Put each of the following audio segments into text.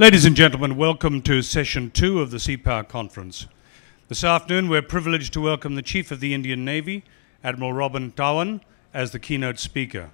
Ladies and gentlemen, welcome to session two of the Sea Power Conference. This afternoon, we're privileged to welcome the Chief of the Indian Navy, Admiral Robin Dhowan, as the keynote speaker.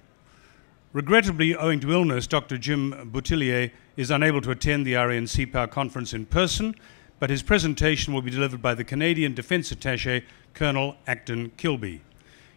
Regrettably, owing to illness, Dr. Jim Boutillier is unable to attend the RAN Sea Power Conference in person, but his presentation will be delivered by the Canadian Defence Attaché, Colonel Acton Kilby.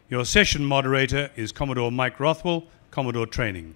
Your session moderator is Commodore Mike Rothwell, Commodore Training.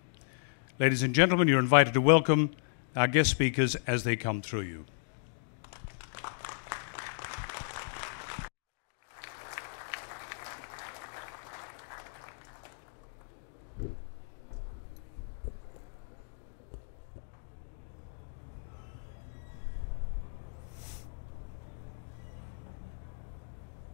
Ladies and gentlemen, you're invited to welcome our guest speakers as they come through you.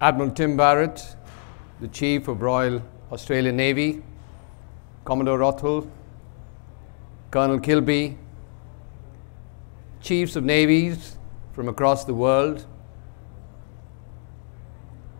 Admiral Tim Barrett, the Chief of Royal Australian Navy, Commodore Rothwell, Colonel Kilby, chiefs of navies from across the world,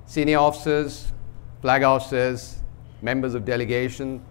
senior officers, flag officers, members of delegation,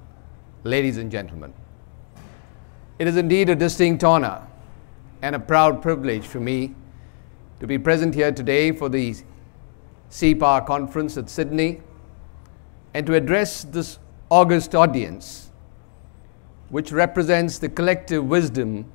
ladies and gentlemen. It is indeed a distinct honor and a proud privilege for me to be present here today for the Power Conference at Sydney and to address this august audience, which represents the collective wisdom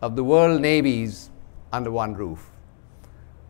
of the world navies under one roof.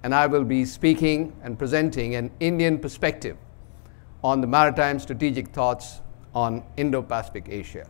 And I will be speaking and presenting an Indian perspective on the maritime strategic thoughts on Indo Pacific Asia.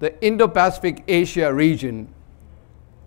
The Indo Pacific Asia region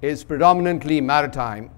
is predominantly maritime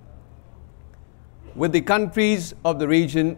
with the countries of the region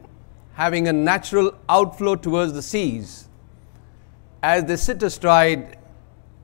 having a natural outflow towards the seas as they sit astride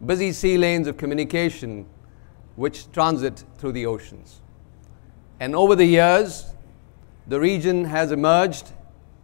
busy sea lanes of communication which transit through the oceans. And over the years, the region has emerged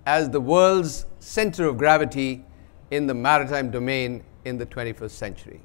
as the world's center of gravity in the maritime domain in the 21st century.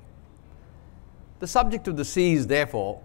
The subject of the seas, therefore,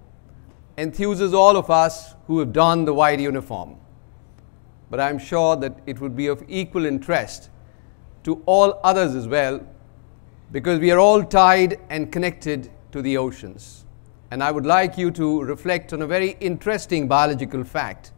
enthuses all of us who have donned the white uniform. But I'm sure that it would be of equal interest to all others as well, because we are all tied and connected to the oceans. And I would like you to reflect on a very interesting biological fact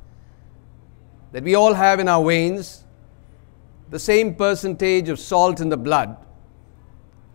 that we all have in our veins the same percentage of salt in the blood,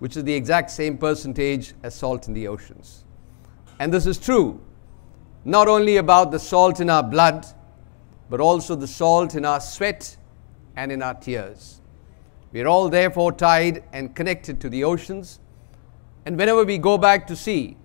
which is the exact same percentage as salt in the oceans. And this is true not only about the salt in our blood, but also the salt in our sweat and in our tears. We are all therefore tied and connected to the oceans. And whenever we go back to sea,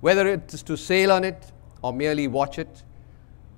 whether it is to sail on it or merely watch it,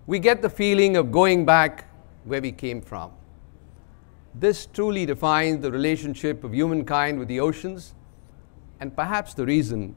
we get the feeling of going back where we came from. This truly defines the relationship of humankind with the oceans, and perhaps the reason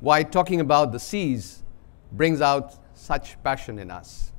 why talking about the seas brings out such passion in us.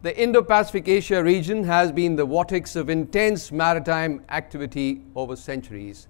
The Indo Pacific Asia region has been the vortex of intense maritime activity over centuries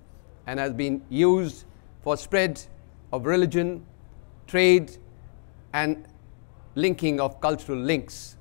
and has been used for spread of religion, trade, and linking of cultural links,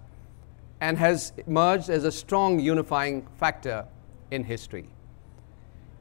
and has emerged as a strong unifying factor in history.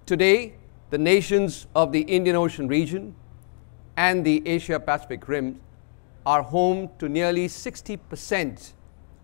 Today, the nations of the Indian Ocean region and the Asia Pacific Rim are home to nearly 60%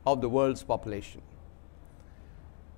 of the world's population.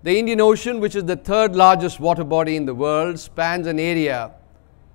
The Indian Ocean, which is the third largest water body in the world, spans an area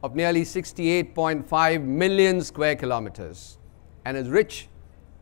of nearly 68.5 million square kilometers and is rich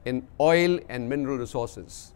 in oil and mineral resources.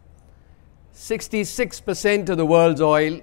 66% of the world's oil,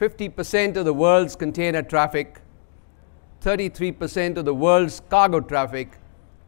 50% of the world's container traffic, 33% of the world's cargo traffic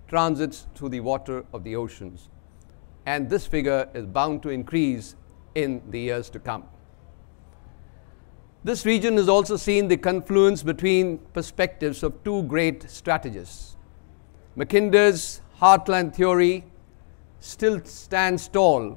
transits through the water of the oceans. And this figure is bound to increase in the years to come. This region has also seen the confluence between perspectives of two great strategists. Mackinder's heartland theory still stands tall,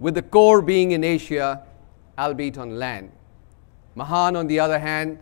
with the core being in Asia, albeit on land. Mahan, on the other hand,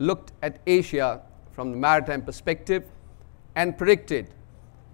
looked at Asia from the maritime perspective and predicted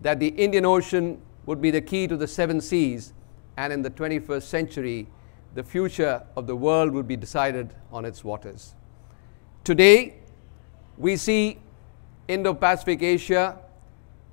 that the Indian Ocean would be the key to the seven seas, and in the 21st century, the future of the world would be decided on its waters. Today, we see Indo-Pacific Asia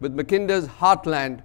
with Mackinder's heartland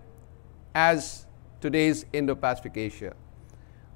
as today's Indo-Pacific Asia,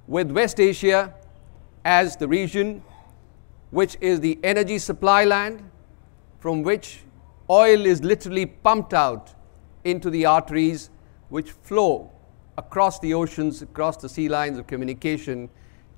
with West Asia as the region which is the energy supply land from which oil is literally pumped out into the arteries which flow across the oceans, across the sea lines of communication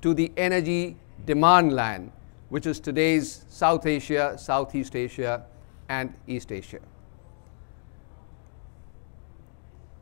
to the energy demand land, which is today's South Asia, Southeast Asia, and East Asia.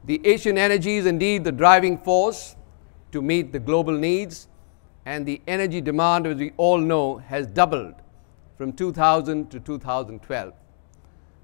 The Asian energy is indeed the driving force to meet the global needs, and the energy demand, as we all know, has doubled from 2000 to 2012.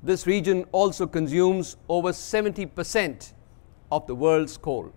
This region also consumes over 70% of the world's coal.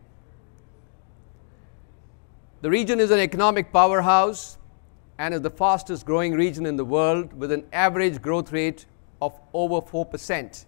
The region is an economic powerhouse and is the fastest growing region in the world with an average growth rate of over 4%.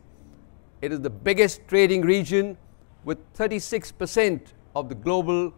It is the biggest trading region with 36% of the global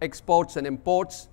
exports and imports,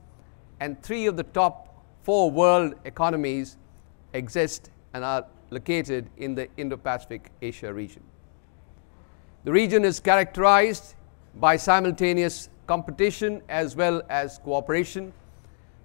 and three of the top four world economies exist and are located in the Indo-Pacific Asia region. The region is characterized by simultaneous competition as well as cooperation.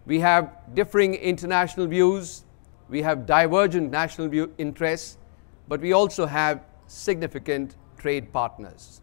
We have differing international views, we have divergent national view interests, but we also have significant trade partners.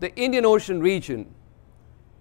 The Indian Ocean region,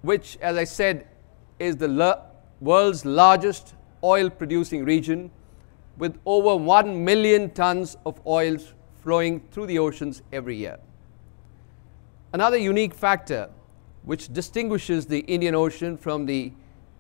which, as I said, is the world's largest oil producing region, with over 1 million tons of oil flowing through the oceans every year. Another unique factor which distinguishes the Indian Ocean from the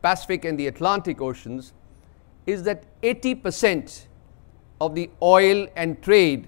Pacific and the Atlantic Oceans is that 80% of the oil and trade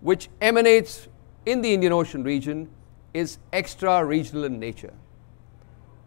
which emanates in the Indian Ocean region is extra regional in nature.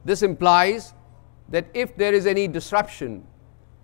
This implies that if there is any disruption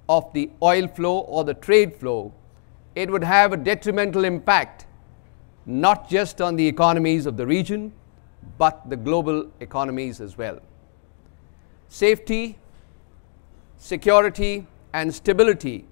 of the oil flow or the trade flow, it would have a detrimental impact not just on the economies of the region, but the global economies as well. Safety, security, and stability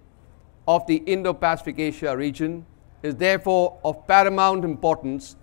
of the Indo-Pacific Asia region is therefore of paramount importance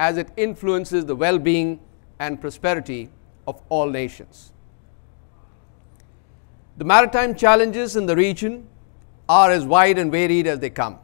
as it influences the well-being and prosperity of all nations. The maritime challenges in the region are as wide and varied as they come.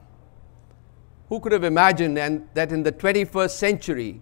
Who could have imagined and that in the 21st century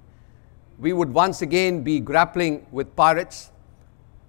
we would once again be grappling with pirates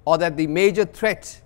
or that the major threat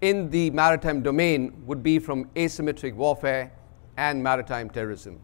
in the maritime domain would be from asymmetric warfare and maritime terrorism.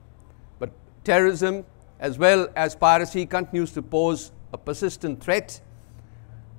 But terrorism as well as piracy continues to pose a persistent threat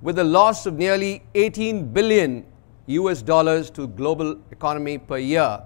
with a loss of nearly 18 billion US dollars to global economy per year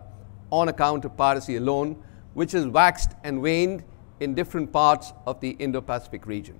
on account of piracy alone, which has waxed and waned in different parts of the Indo-Pacific region.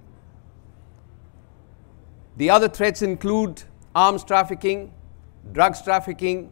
The other threats include arms trafficking, drugs trafficking,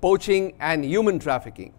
poaching, and human trafficking.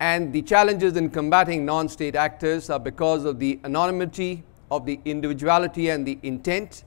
And the challenges in combating non-state actors are because of the anonymity of the individuality and the intent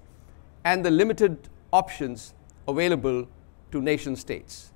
and the limited options available to nation states.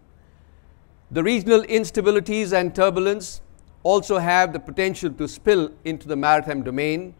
The regional instabilities and turbulence also have the potential to spill into the maritime domain,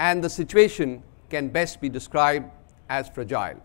and the situation can best be described as fragile.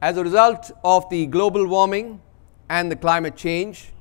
As a result of the global warming and the climate change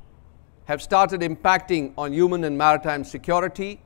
have started impacting on human and maritime security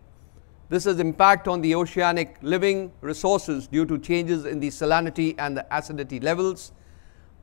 this has impact on the oceanic living resources due to changes in the salinity and the acidity levels,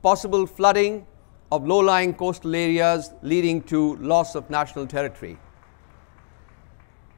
possible flooding of low-lying coastal areas leading to loss of national territory.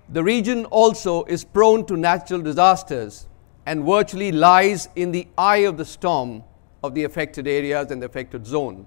The region also is prone to natural disasters and virtually lies in the eye of the storm of the affected areas and the affected zone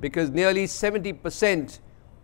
because nearly 70%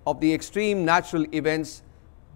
of the extreme natural events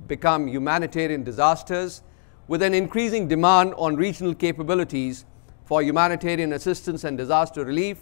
become humanitarian disasters with an increasing demand on regional capabilities for humanitarian assistance and disaster relief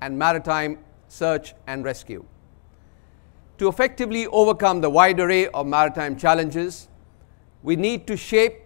and maritime search and rescue. To effectively overcome the wide array of maritime challenges, we need to shape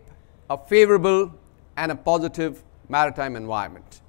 a favorable and a positive maritime environment.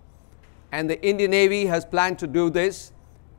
And the Indian Navy has planned to do this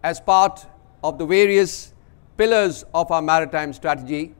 as part of the various pillars of our maritime strategy,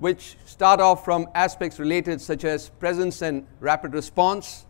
which start off from aspects related such as presence and rapid response,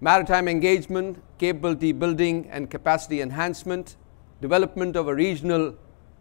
maritime engagement, capability building and capacity enhancement, development of a regional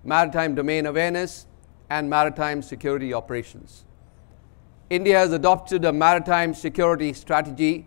maritime domain awareness, and maritime security operations. India has adopted a maritime security strategy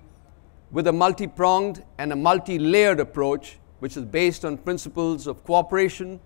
with a multi pronged and a multi layered approach, which is based on principles of cooperation,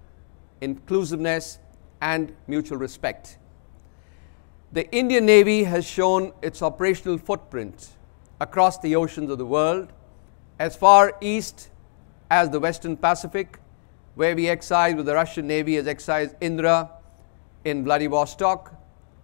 inclusiveness, and mutual respect. The Indian Navy has shown its operational footprint across the oceans of the world, as far east as the Western Pacific, where we excised with the Russian Navy as excised Indra in Vladivostok,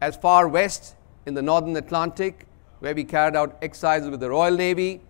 as far west in the northern Atlantic, where we carried out exercises with the Royal Navy,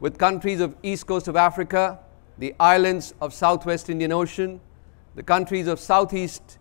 with countries of east coast of Africa, the islands of southwest Indian Ocean, the countries of Southeast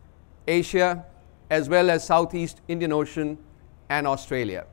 Asia, as well as Southeast Indian Ocean and Australia.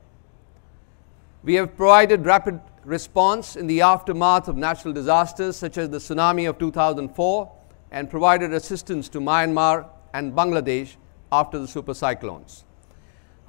We have provided rapid response in the aftermath of natural disasters such as the tsunami of 2004 and provided assistance to Myanmar and Bangladesh after the super cyclones.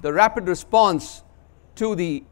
The rapid response to the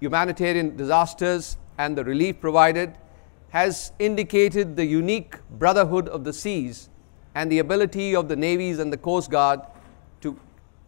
humanitarian disasters and the relief provided has indicated the unique brotherhood of the seas and the ability of the navies and the Coast Guard to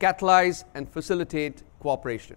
catalyze and facilitate cooperation.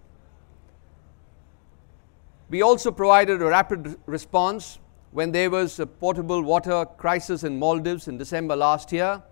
We also provided a rapid response when there was a potable water crisis in Maldives in December last year,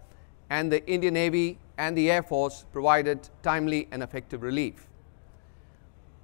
and the Indian Navy and the Air Force provided timely and effective relief.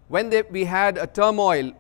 When they, we had a turmoil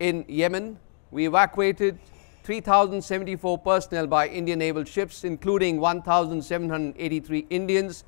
in Yemen, we evacuated 3,074 personnel by Indian naval ships, including 1,783 Indians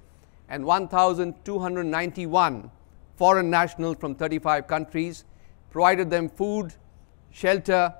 and 1,291 foreign nationals from 35 countries, provided them food, shelter,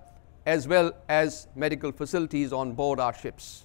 as well as medical facilities on board our ships.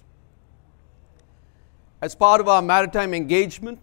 As part of our maritime engagement,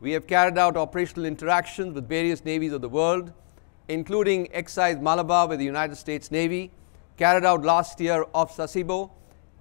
we have carried out operational interactions with various navies of the world, including Exercise Malabar with the United States Navy, carried out last year off Sasebo,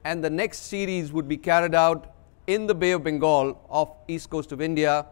and the next series would be carried out in the Bay of Bengal off east coast of India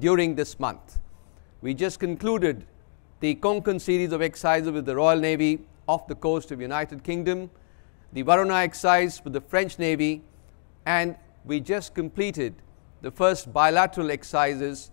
during this month. We just concluded the Konkan series of exercises with the Royal Navy off the coast of United Kingdom, the Varuna exercise with the French Navy, and we just completed the first bilateral exercises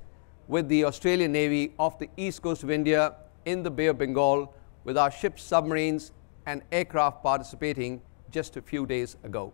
with the Australian Navy off the east coast of India in the Bay of Bengal with our ships, submarines, and aircraft participating just a few days ago.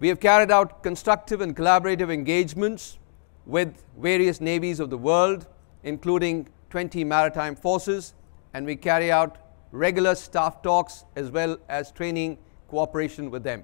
We have carried out constructive and collaborative engagements with various navies of the world, including 20 maritime forces, and we carry out regular staff talks as well as training cooperation with them.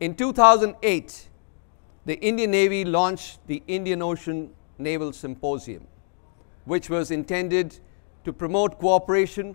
In 2008, the Indian Navy launched the Indian Ocean Naval Symposium, which was intended to promote cooperation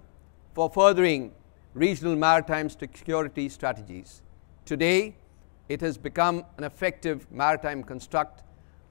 for furthering regional maritime security strategies. Today, it has become an effective maritime construct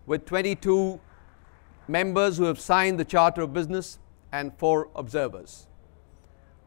with 22 members who have signed the Charter of Business and four observers.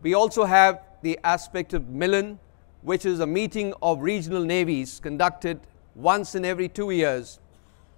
We also have the aspect of Milan, which is a meeting of regional navies conducted once in every two years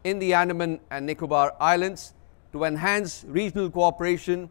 in the Andaman and Nicobar Islands to enhance regional cooperation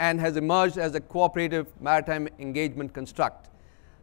and has emerged as a cooperative maritime engagement construct.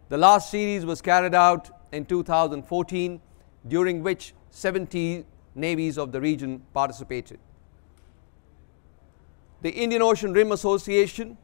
The last series was carried out in 2014, during which 70 navies of the region participated. The Indian Ocean Rim Association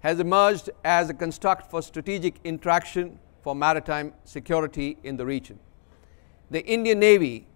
has emerged as a construct for strategic interaction for maritime security in the region. The Indian Navy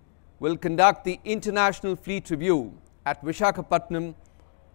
will conduct the International Fleet Review at Vishakhapatnam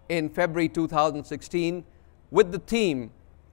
in February 2016 with the theme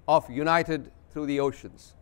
of United Through the Oceans.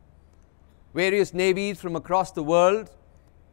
Various navies from across the world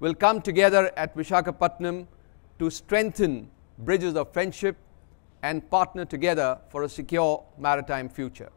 will come together at Vishakhapatnam to strengthen bridges of friendship and partner together for a secure maritime future.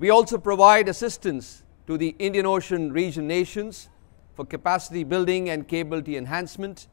We also provide assistance to the Indian Ocean region nations for capacity building and capability enhancement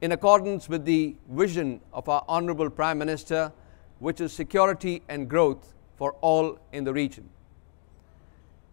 in accordance with the vision of our Honorable Prime Minister which is security and growth for all in the region.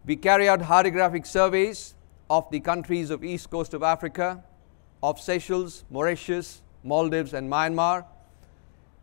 We carry out hydrographic surveys of the countries of east coast of Africa, of Seychelles, Mauritius, Maldives, and Myanmar.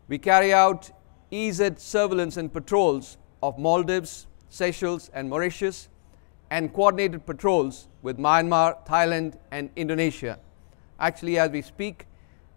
We carry out EEZ surveillance and patrols of Maldives, Seychelles, and Mauritius, and coordinated patrols with Myanmar, Thailand, and Indonesia. Actually, as we speak,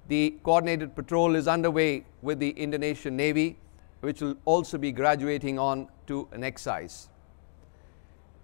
the coordinated patrol is underway with the Indonesian Navy, which will also be graduating on to an exercise.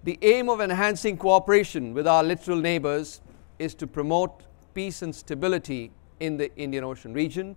The aim of enhancing cooperation with our littoral neighbors is to promote peace and stability in the Indian Ocean region,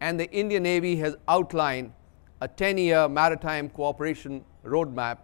and the Indian Navy has outlined a 10 year maritime cooperation roadmap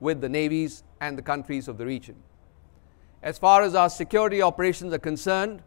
with the navies and the countries of the region. As far as our security operations are concerned,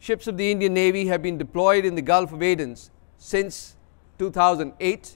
ships of the Indian Navy have been deployed in the Gulf of Aden since 2008.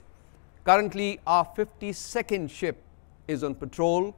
Currently, our 52nd ship is on patrol,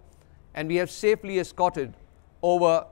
and we have safely escorted over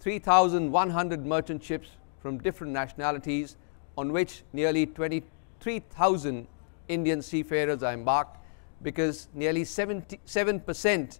3,100 merchant ships from different nationalities, on which nearly 23,000 Indian seafarers are embarked because nearly 77%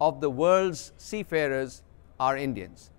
of the world's seafarers are Indians.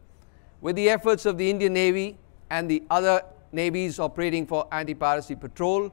With the efforts of the Indian Navy and the other navies operating for anti-piracy patrol,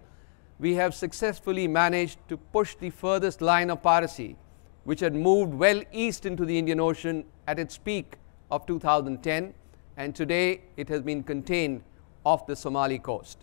we have successfully managed to push the furthest line of piracy, which had moved well east into the Indian Ocean at its peak of 2010, and today it has been contained off the Somali coast.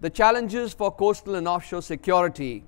The challenges for coastal and offshore security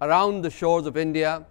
around the shores of India,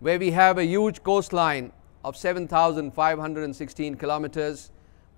where we have a huge coastline of 7,516 kilometers,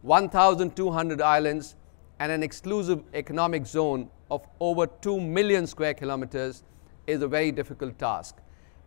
1,200 islands, and an exclusive economic zone of over 2 million square kilometers is a very difficult task,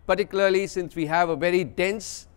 particularly since we have a very dense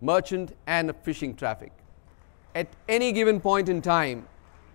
merchant and fishing traffic. At any given point in time,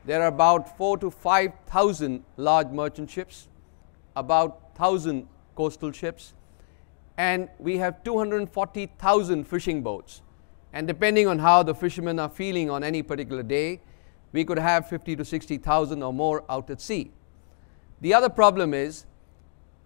there are about 4 to 5,000 large merchant ships, about 1,000 coastal ships, and we have 240,000 fishing boats. And depending on how the fishermen are feeling on any particular day, we could have 50 to 60,000 or more out at sea. The other problem is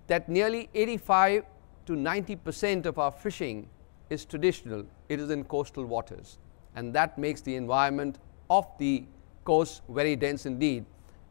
that nearly 85 to 90 percent of our fishing is traditional, it is in coastal waters, and that makes the environment of the coast very dense indeed.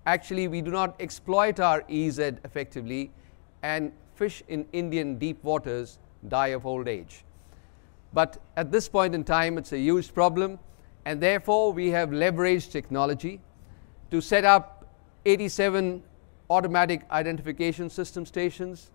Actually, we do not exploit our EEZ effectively, and fish in Indian deep waters die of old age. But at this point in time, it's a huge problem, and therefore we have leveraged technology to set up 87 automatic identification system stations,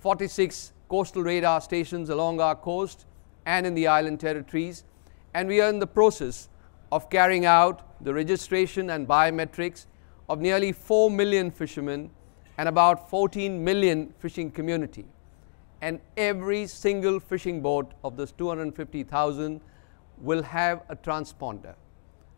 46 coastal radar stations along our coast and in the island territories, and we are in the process of carrying out the registration and biometrics of nearly 4 million fishermen and about 14 million fishing community. And every single fishing boat of this 250,000 will have a transponder.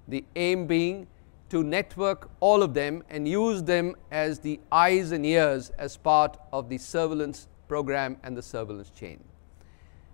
The aim being to network all of them and use them as the eyes and ears as part of the surveillance program and the surveillance chain.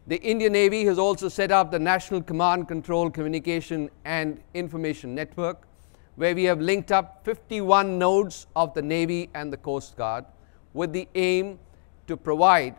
The Indian Navy has also set up the National Command Control Communication and Information Network, where we have linked up 51 nodes of the Navy and the Coast Guard with the aim to provide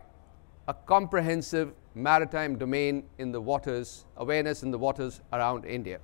a comprehensive maritime domain in the waters, awareness in the waters around India.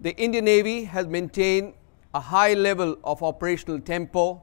The Indian Navy has maintained a high level of operational tempo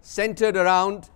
centered around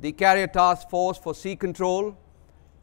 the Carrier Task Force for Sea Control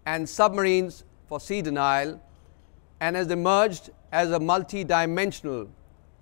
and submarines for sea denial and has emerged as a multi-dimensional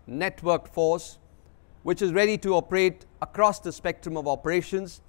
networked force which is ready to operate across the spectrum of operations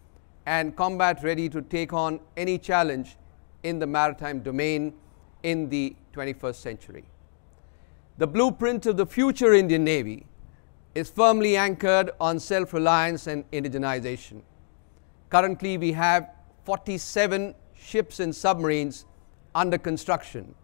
and combat ready to take on any challenge in the maritime domain in the 21st century. The blueprint of the future Indian Navy is firmly anchored on self-reliance and indigenization. Currently, we have 47 ships and submarines under construction,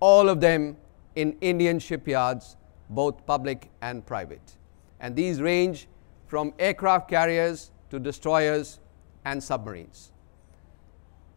all of them in Indian shipyards, both public and private. And these range from aircraft carriers to destroyers and submarines.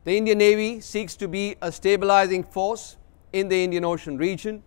The Indian Navy seeks to be a stabilizing force in the Indian Ocean region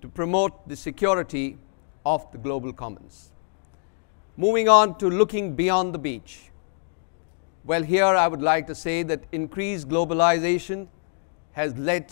to promote the security of the global commons. Moving on to looking beyond the beach. Well, here I would like to say that increased globalization has led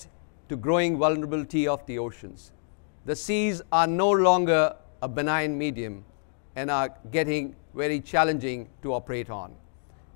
to growing vulnerability of the oceans. The seas are no longer a benign medium and are getting very challenging to operate on.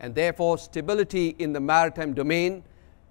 And therefore, stability in the maritime domain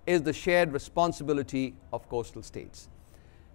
is the shared responsibility of coastal states.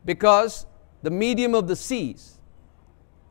Because the medium of the seas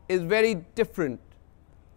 is very different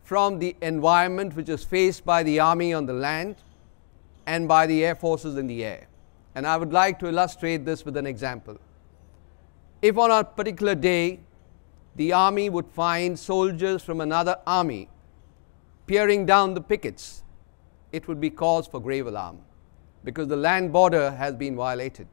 from the environment which is faced by the army on the land and by the air forces in the air. And I would like to illustrate this with an example. If on a particular day the army would find soldiers from another army peering down the pickets, it would be cause for grave alarm because the land border has been violated.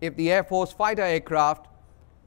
If the Air Force fighter aircraft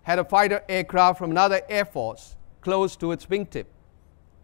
had a fighter aircraft from another Air Force close to its wingtip,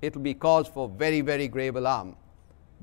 it will be cause for very, very grave alarm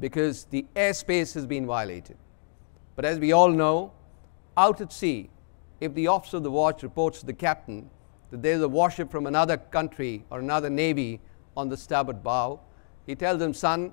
because the airspace has been violated. But as we all know, out at sea, if the officer of the watch reports to the captain that there's a warship from another country or another navy on the starboard bow, he tells him, son,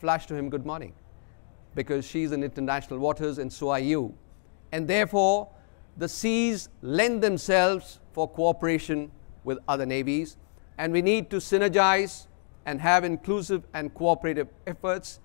flash to him good morning because she's in international waters and so are you. And therefore, the seas lend themselves for cooperation with other navies, and we need to synergize and have inclusive and cooperative efforts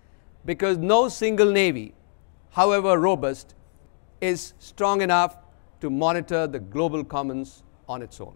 because no single navy, however robust, is strong enough to monitor the global commons on its own.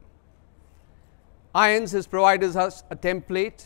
IONS has provided us a template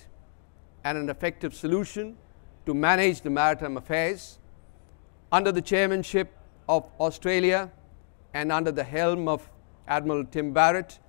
and an effective solution to manage the maritime affairs under the chairmanship of Australia and under the helm of Admiral Tim Barrett.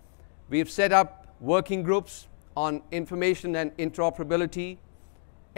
We have set up working groups on information and interoperability,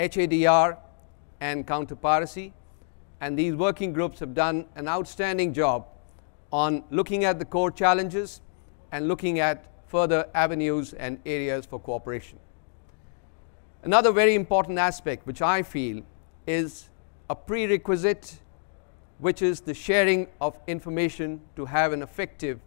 HADR, and counter piracy. And these working groups have done an outstanding job on looking at the core challenges and looking at further avenues and areas for cooperation. Another very important aspect, which I feel is a prerequisite, which is the sharing of information to have an effective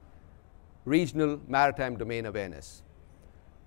regional maritime domain awareness.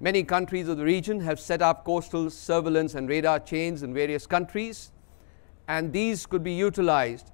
Many countries of the region have set up coastal surveillance and radar chains in various countries, and these could be utilized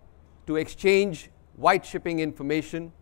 to exchange white shipping information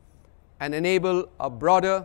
and enable a broader,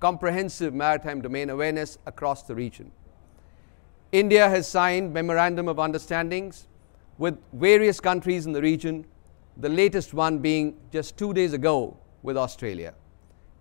comprehensive maritime domain awareness across the region. India has signed memorandum of understandings with various countries in the region, the latest one being just two days ago with Australia.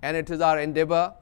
And it is our endeavor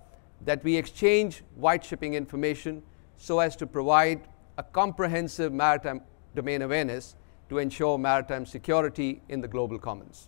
that we exchange white shipping information so as to provide a comprehensive maritime domain awareness to ensure maritime security in the global commons.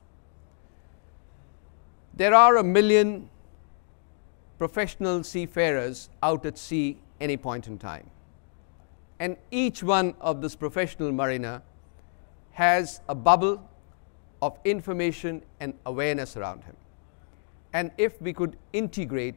There are a million professional seafarers out at sea any point in time. And each one of this professional mariner has a bubble of information and awareness around him. And if we could integrate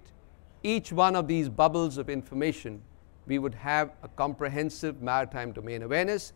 each one of these bubbles of information, we would have a comprehensive maritime domain awareness,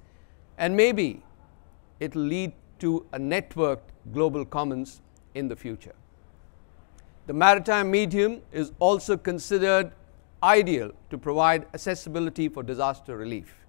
and maybe it will lead to a networked global commons in the future. The maritime medium is also considered ideal to provide accessibility for disaster relief.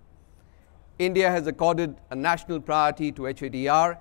India has accorded a national priority to HADR,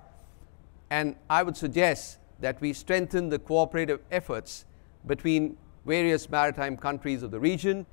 and I would suggest that we strengthen the cooperative efforts between various maritime countries of the region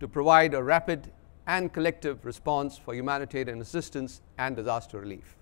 to provide a rapid and collective response for humanitarian assistance and disaster relief.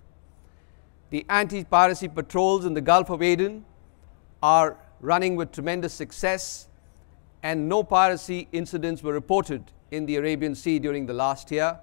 The anti-piracy patrols in the Gulf of Aden are running with tremendous success and no piracy incidents were reported in the Arabian Sea during the last year,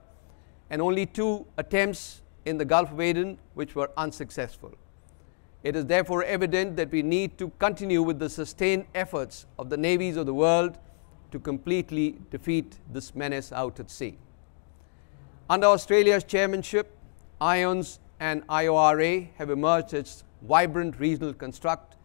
and only two attempts in the Gulf of Aden which were unsuccessful. It is therefore evident that we need to continue with the sustained efforts of the navies of the world to completely defeat this menace out at sea. Under Australia's chairmanship, IONS and IORA have emerged as vibrant regional construct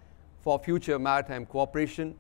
for future maritime cooperation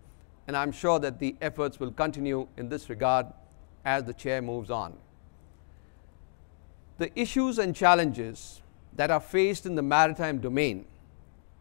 and I'm sure that the efforts will continue in this regard as the chair moves on. The issues and challenges that are faced in the maritime domain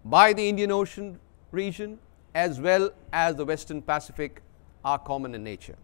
by the Indian Ocean region as well as the Western Pacific are common in nature.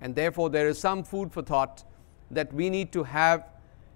And therefore, there is some food for thought that we need to have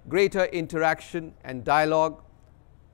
greater interaction and dialogue,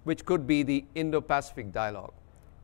which could be the Indo Pacific dialogue.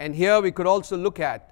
And here we could also look at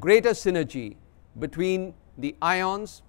greater synergy between the IONS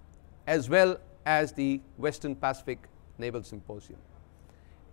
as well as the Western Pacific Naval Symposium.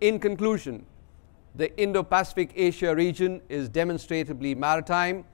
In conclusion, the Indo-Pacific Asia region is demonstrably maritime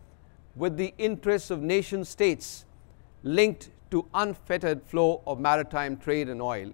with the interests of nation states linked to unfettered flow of maritime trade and oil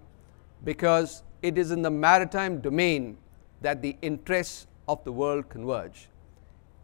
because it is in the maritime domain that the interests of the world converge.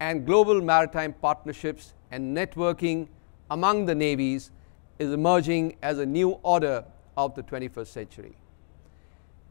And global maritime partnerships and networking among the navies is emerging as a new order of the 21st century.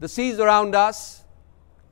The seas around us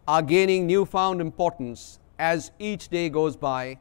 are gaining newfound importance as each day goes by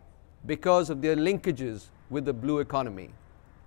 because of their linkages with the blue economy.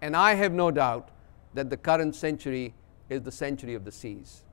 And I have no doubt that the current century is the century of the seas.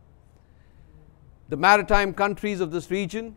The maritime countries of this region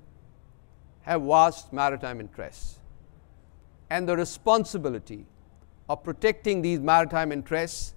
have vast maritime interests. And the responsibility of protecting these maritime interests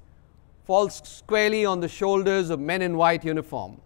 falls squarely on the shoulders of men in white uniform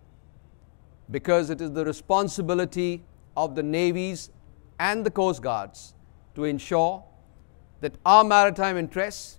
because it is the responsibility of the navies and the coast guards to ensure that our maritime interests,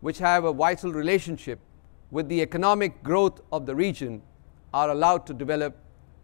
which have a vital relationship with the economic growth of the region, are allowed to develop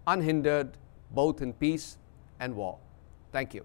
unhindered both in peace and war. Thank you.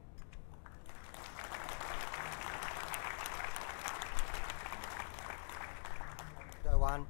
Dhowan.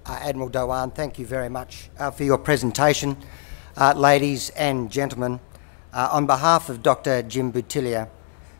Uh, Admiral Dhowan, thank you very much uh, for your presentation. Uh, ladies and gentlemen, uh, on behalf of Dr. Jim Boutillier,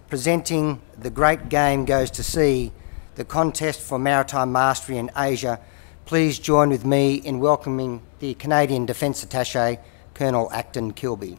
presenting The Great Game Goes to Sea, the contest for maritime mastery in Asia, please join with me in welcoming the Canadian Defence Attaché, Colonel Acton Kilby.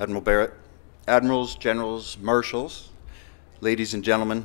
Admiral Barrett, Admirals, Generals, Marshals, ladies and gentlemen,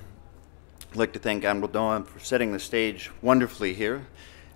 I'd like to thank Admiral Dhowan for setting the stage wonderfully here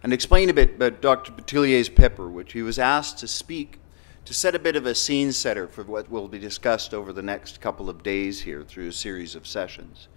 and explain a bit about Dr. Boutillier's paper, which he was asked to speak to set a bit of a scene setter for what will be discussed over the next couple of days here through a series of sessions.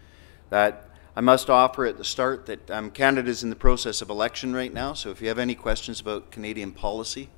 That I must offer at the start that um, Canada is in the process of election right now, so if you have any questions about Canadian policy,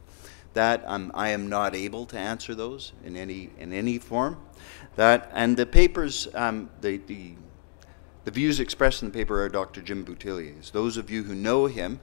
that um, I am not able to answer those in any in any form. That and the papers, um, the, the the views expressed in the paper are Dr. Jim Boutillier's. Those of you who know him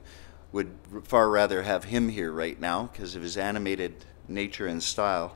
would far rather have him here right now because of his animated nature and style.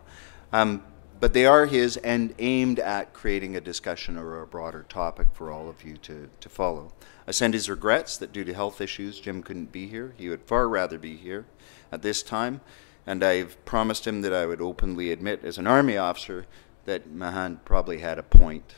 Um, but they are his and aimed at creating a discussion or a broader topic for all of you to, to follow. I send his regrets that due to health issues, Jim couldn't be here. He would far rather be here at this time. And I've promised him that I would openly admit, as an Army officer, that Mahan probably had a point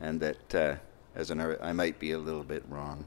and that uh, as an I might be a little bit wrong.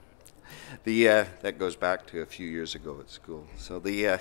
The, uh, that goes back to a few years ago at school. So the, uh,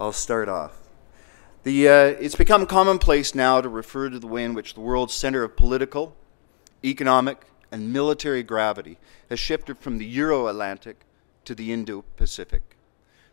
I'll start off. The, uh, it's become commonplace now to refer to the way in which the world's center of political, economic, and military gravity has shifted from the Euro Atlantic to the Indo Pacific.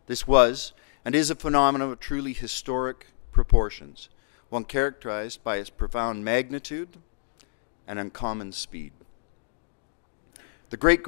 This was and is a phenomenon of truly historic proportions, one characterized by its profound magnitude and uncommon speed. The Great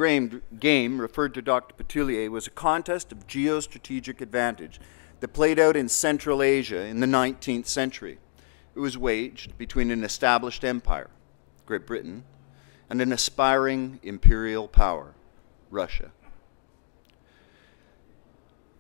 Game, referred to Dr. Boutillier, was a contest of geostrategic advantage that played out in Central Asia in the 19th century. It was waged between an established empire, Great Britain, and an aspiring imperial power, Russia.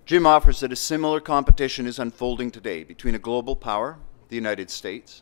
Jim offers that a similar competition is unfolding today between a global power, the United States,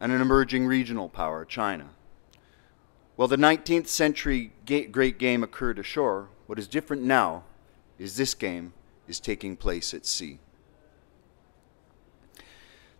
and an emerging regional power, China. While the 19th century great game occurred ashore, what is different now is this game is taking place at sea.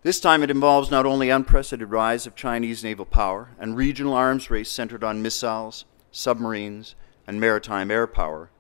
This time it involves not only unprecedented rise of Chinese naval power and regional arms race centered on missiles, submarines, and maritime air power,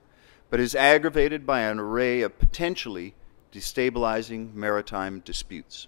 but is aggravated by an array of potentially destabilizing maritime disputes.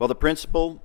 While the principal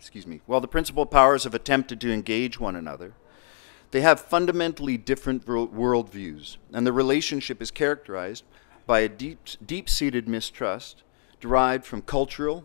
excuse me, while the principal powers have attempted to engage one another, they have fundamentally different worldviews, and the relationship is characterized by a deep, deep-seated mistrust derived from cultural,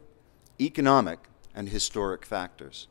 economic, and historic factors.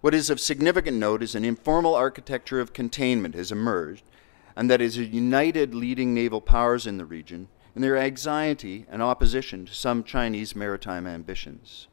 What is of significant note is an informal architecture of containment has emerged, and that is a united leading naval powers in the region in their anxiety and opposition to some Chinese maritime ambitions.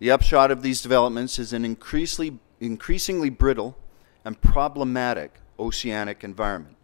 The upshot of these developments is an increasingly, increasingly brittle and problematic oceanic environment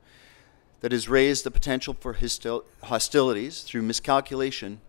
that has raised the potential for hostil hostilities through miscalculation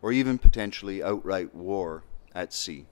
or even potentially outright war at sea.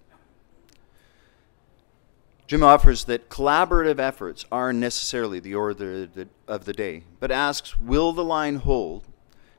Jim offers that collaborative efforts are necessarily the order of the day, but asks Will the line hold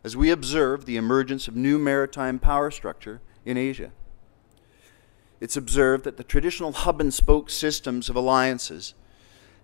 as we observe the emergence of new maritime power structure in Asia? It's observed that the traditional hub and spoke systems of alliances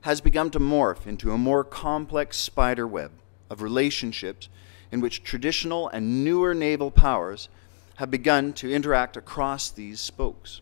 has begun to morph into a more complex spider web of relationships in which traditional and newer naval powers have begun to interact across these spokes.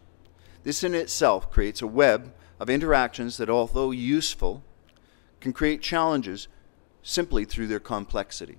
This in itself creates a web of interactions that, although useful, can create challenges simply through their complexity.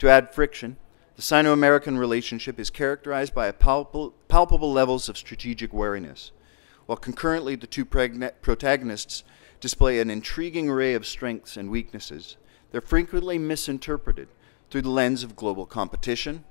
To add friction, the Sino American relationship is characterized by palpable, palpable levels of strategic wariness, while concurrently the two protagonists display an intriguing array of strengths and weaknesses. They're frequently misinterpreted through the lens of global competition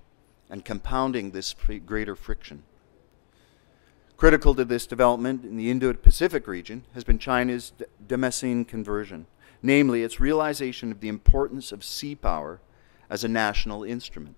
and compounding this greater friction. Critical to this development in the Indo-Pacific region has been China's Damascene conversion, namely its realization of the importance of sea power as a national instrument.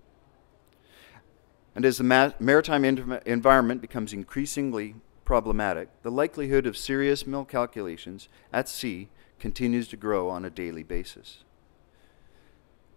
And as the ma maritime environment becomes increasingly problematic, the likelihood of serious miscalculations at sea continues to grow on a daily basis.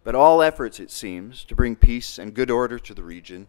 But all efforts, it seems, to bring peace and good order to the region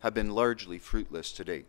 have been largely fruitless to date.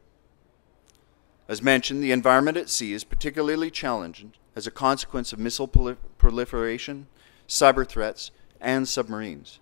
As mentioned, the environment at sea is particularly challenging as a consequence of missile proliferation, cyber threats, and submarines.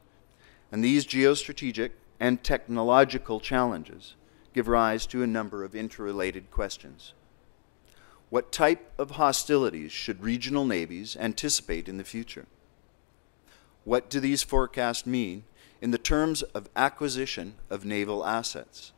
And these geostrategic and technological challenges give rise to a number of interrelated questions. What type of hostilities should regional navies anticipate in the future? What do these forecasts mean in the terms of acquisition of naval assets?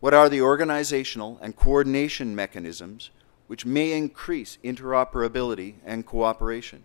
What are the organizational and coordination mechanisms which may increase interoperability and cooperation?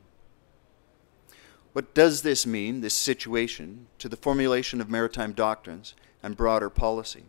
What does this mean, this situation, to the formulation of maritime doctrines and broader policy?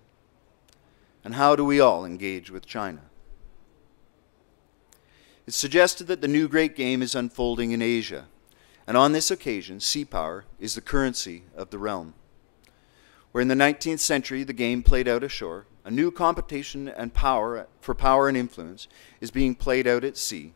And how do we all engage with China? It's suggested that the new great game is unfolding in Asia, and on this occasion, sea power is the currency of the realm. Where in the 19th century the game played out ashore, a new competition and power for power and influence is being played out at sea.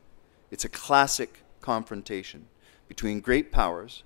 It's a classic confrontation between great powers,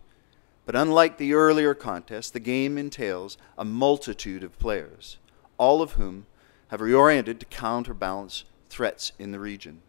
but unlike the earlier contest, the game entails a multitude of players, all of whom have reoriented to counterbalance threats in the region.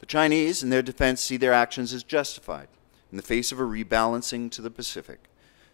The Chinese, in their defense, see their actions as justified in the face of a rebalancing to the Pacific,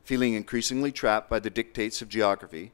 feeling increasingly trapped by the dictates of geography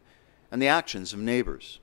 and the actions of neighbors.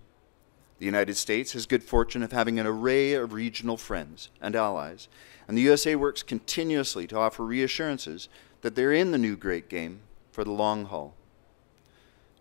The United States has good fortune of having an array of regional friends and allies, and the USA works continuously to offer reassurances that they're in the new great game for the long haul.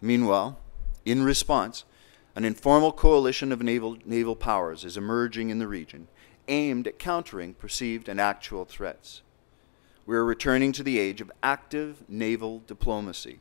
Meanwhile, in response, an informal coalition of naval, naval powers is emerging in the region, aimed at countering perceived and actual threats. We are returning to the age of active naval diplomacy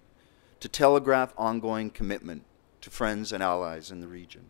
to telegraph ongoing commitment to friends and allies in the region.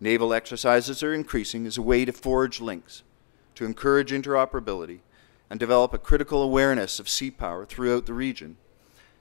Naval exercises are increasing as a way to forge links, to encourage interoperability, and develop a critical awareness of sea power throughout the region,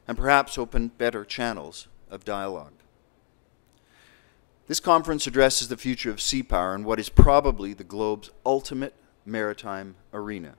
and perhaps open better channels of dialogue. This conference addresses the future of sea power in what is probably the globe's ultimate maritime arena.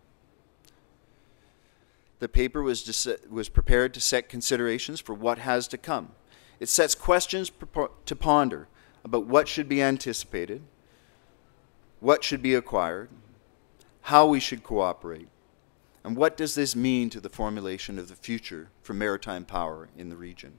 The paper was, was prepared to set considerations for what has to come it sets questions to ponder about what should be anticipated, what should be acquired, how we should cooperate, and what does this mean to the formulation of the future for maritime power in the region.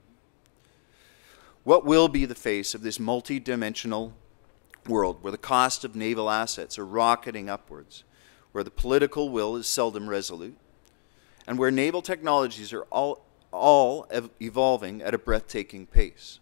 What will be the face of this multi-dimensional world where the cost of naval assets are rocketing upwards, where the political will is seldom resolute, and where naval technologies are all all ev evolving at a breathtaking pace.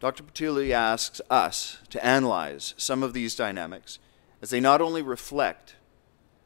Dr. Boutillier asks us to analyze some of these dynamics as they not only reflect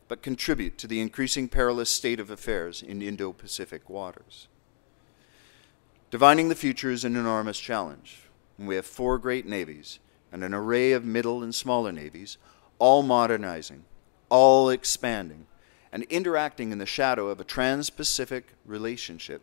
but contribute to the increasing perilous state of affairs in Indo Pacific waters. Divining the future is an enormous challenge. We have four great navies and an array of middle and smaller navies, all modernizing, all expanding, and interacting in the shadow of a trans Pacific relationship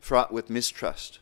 fraught with mistrust,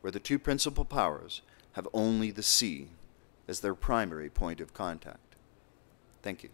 where the two principal powers have only the sea as their primary point of contact. Thank you.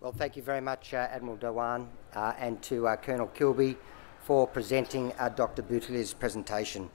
Well, thank you very much, uh, Admiral Dhowan, uh, and to uh, Colonel Kilby for presenting uh, Dr. Boutillier's presentation.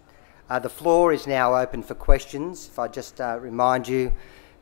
Uh, the floor is now open for questions. If I just uh, remind you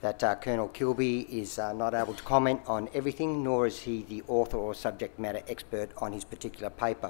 that Colonel Kilby is not able to comment on everything, nor is he the author or subject matter expert on his particular paper.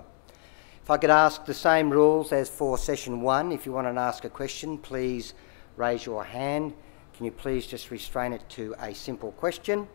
If I could ask the same rules as for session one, if you want to ask a question, please raise your hand. Can you please just restrain it to a simple question?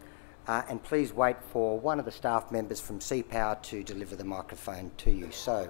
Uh, and please wait for one of the staff members from Sea Power to deliver the microphone to you. So,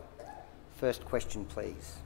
first question, please.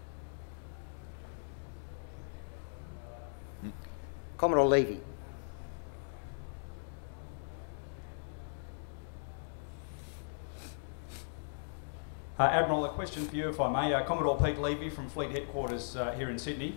Commodore Levy. Uh, Admiral, a question for you, if I may. Uh, Commodore Pete Levy from Fleet Headquarters uh, here in Sydney.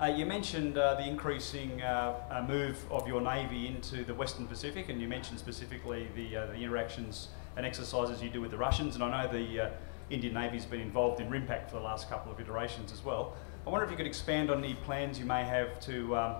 Uh, you mentioned uh, the increasing uh, move of your Navy into the Western Pacific, and you mentioned specifically the, the interactions and exercises you do with the Russians, and I know the Indian Navy's been involved in RIMPAC for the last couple of iterations as well. I wonder if you could expand on any plans you may have to um,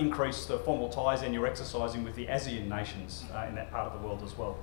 increase the formal ties and your exercising with the ASEAN nations in that part of the world as well.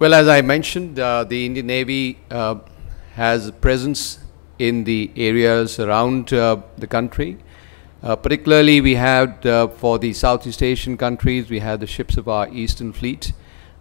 Well, as I mentioned, the Indian Navy has a presence in the areas around uh, the country. Uh, particularly, we had uh, for the Southeast Asian countries, we had the ships of our Eastern Fleet,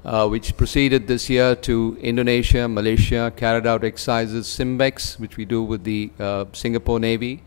uh, which proceeded this year to Indonesia, Malaysia, carried out exercises SIMBEX, which we do with the uh, Singapore Navy.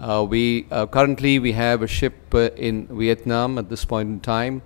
Uh, we currently we have a ship in Vietnam at this point in time,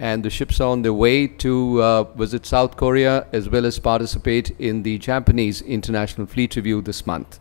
and the ships are on their way to visit South Korea as well as participate in the Japanese International Fleet Review this month.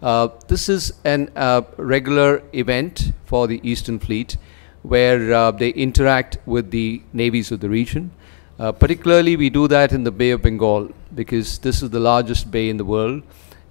Uh, this is a uh, regular event for the Eastern Fleet where uh, they interact with the navies of the region. Uh, particularly, we do that in the Bay of Bengal because this is the largest bay in the world.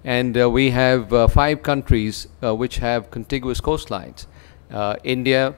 And uh, we have uh, five countries which have contiguous coastlines India,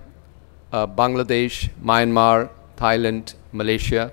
Bangladesh, Myanmar, Thailand, Malaysia,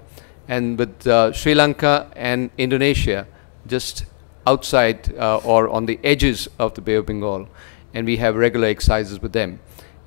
and with Sri Lanka and Indonesia just outside uh, or on the edges of the Bay of Bengal, and we have regular exercises with them.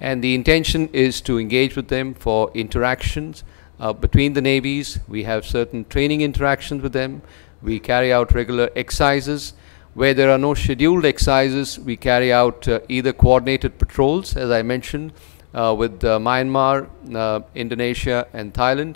And the intention is to engage with them for interactions uh, between the navies. We have certain training interactions with them. We carry out regular exercises. Where there are no scheduled exercises, we carry out uh, either coordinated patrols, as I mentioned, uh, with uh, Myanmar, uh, Indonesia, and Thailand,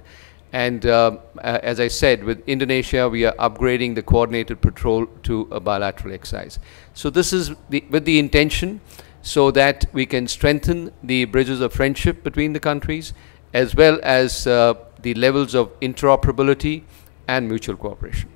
and uh, as I said, with Indonesia, we are upgrading the coordinated patrol to a bilateral exercise. So this is the, with the intention so that we can strengthen the bridges of friendship between the countries, as well as uh, the levels of interoperability and mutual cooperation.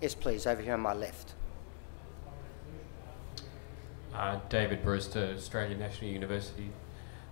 Yes, please, over here on my left. Uh, David Brewster, Australian National University.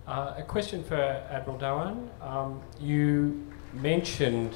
Uh, a question for Admiral Dhowan. Um, you mentioned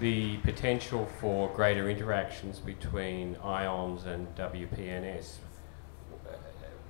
the potential for greater interactions between IONS and WPNS.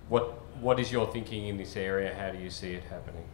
What, what is your thinking in this area? How do you see it happening?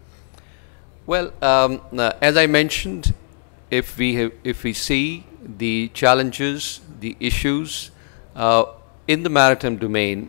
Well, um, uh, as I mentioned, if we, have, if we see the challenges, the issues uh, in the maritime domain,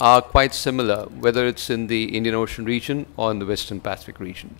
are quite similar, whether it's in the Indian Ocean region or in the Western Pacific region.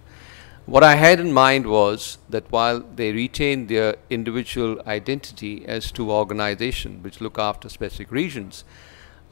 What I had in mind was that while they retain their individual identity as two organizations which look after specific regions,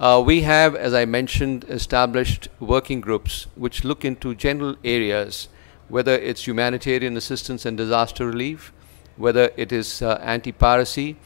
uh, we have, as I mentioned, established working groups which look into general areas, whether it's humanitarian assistance and disaster relief, whether it is uh, anti-piracy,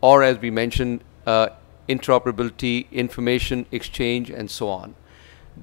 or as we mentioned, uh, interoperability, information exchange, and so on.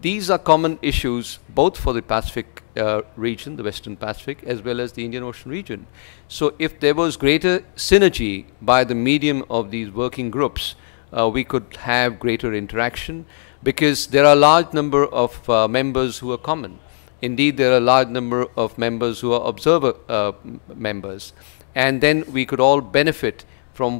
These are common issues both for the Pacific uh, region, the Western Pacific, as well as the Indian Ocean region. So if there was greater synergy by the medium of these working groups, uh, we could have greater interaction because there are a large number of uh, members who are common. Indeed, there are a large number of members who are observer uh, members. And then we could all benefit from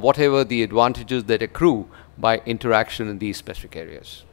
whatever the advantages that accrue by interaction in these specific areas.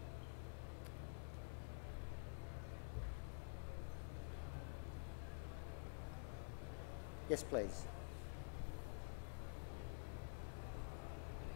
Yes, please.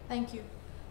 Thank you.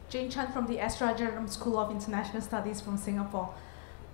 Jane Chan from the S. Rajaratnam School of International Studies from Singapore.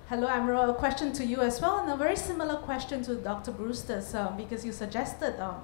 Hello, Admiral. A question to you as well, and a very similar question to Dr. Brewster's, um, because you suggested um,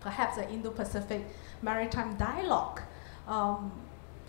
perhaps an Indo-Pacific maritime dialogue. Um,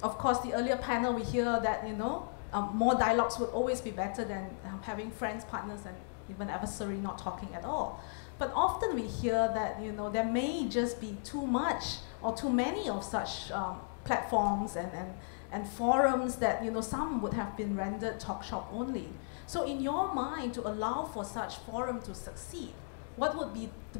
of course, the earlier panel, we hear that, you know, um, more dialogues would always be better than um, having friends, partners, and even adversary not talking at all. But often we hear that, you know, there may just be too much or too many of such um, platforms and, and, and forums that, you know, some would have been rendered talk shop only. So in your mind, to allow for such forum to succeed, what would be the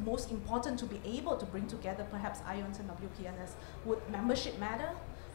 most important to be able to bring together perhaps IONS and WPNS? Would membership matter?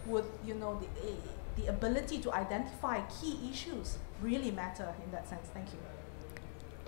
Would, you know, the, eh, the ability to identify key issues really matter in that sense? Thank you.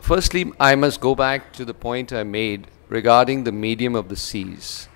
Firstly, I must go back to the point I made regarding the medium of the seas.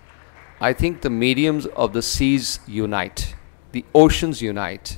I think the mediums of the seas unite, the oceans unite.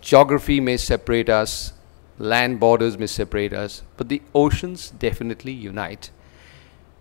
Geography may separate us, land borders may separate us, but the oceans definitely unite.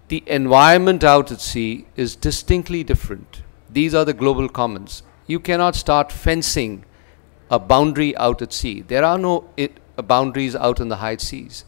The environment out at sea is distinctly different. These are the global commons. You cannot start fencing a boundary out at sea. There are no it, uh, boundaries out in the high seas.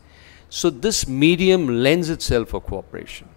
So this medium lends itself for cooperation.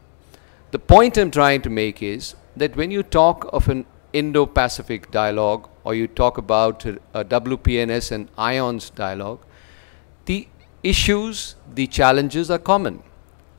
The point I'm trying to make is that when you talk of an Indo-Pacific dialogue or you talk about a, a WPNS and IONS dialogue, the issues, the challenges are common.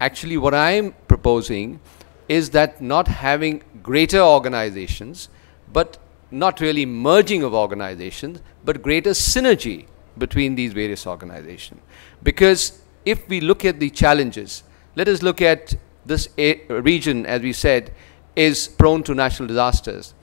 Actually, what I'm proposing is that not having greater organizations, but not really merging of organizations, but greater synergy between these various organizations. Because if we look at the challenges, let us look at this region, as we said, is prone to natural disasters.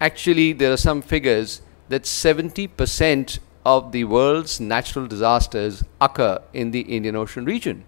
Actually, there are some figures that 70% of the world's natural disasters occur in the Indian Ocean region.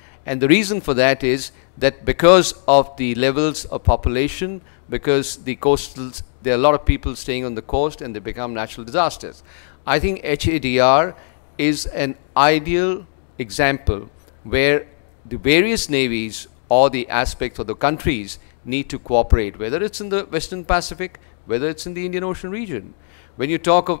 And the reason for that is that because of the levels of population, because the coastals, there are a lot of people staying on the coast and they become natural disasters. I think HADR is an ideal example where the various navies or the aspects of the countries need to cooperate, whether it's in the Western Pacific, whether it's in the Indian Ocean region. When you talk of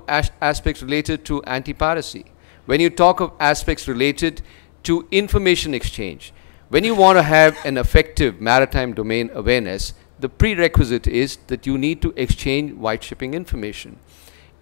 as aspects related to anti-piracy, when you talk of aspects related to information exchange, when you want to have an effective maritime domain awareness, the prerequisite is that you need to exchange white shipping information.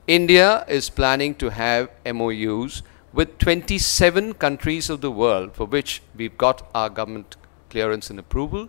India is planning to have MOUs with 27 countries of the world for which we've got our government clearance and approval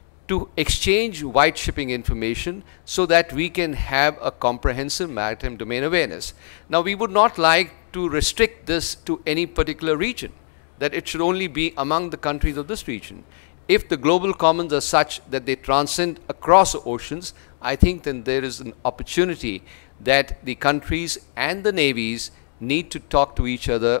to exchange white shipping information so that we can have a comprehensive maritime domain awareness. Now, we would not like to restrict this to any particular region, that it should only be among the countries of this region. If the global commons are such that they transcend across oceans, I think then there is an opportunity that the countries and the navies need to talk to each other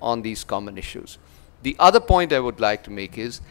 on these common issues. The other point I would like to make is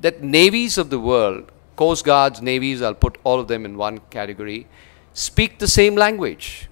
that navies of the world Coast Guards, Navies, I'll put all of them in one category, speak the same language.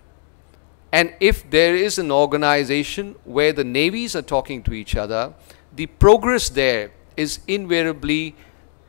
And if there is an organization where the navies are talking to each other, the progress there is invariably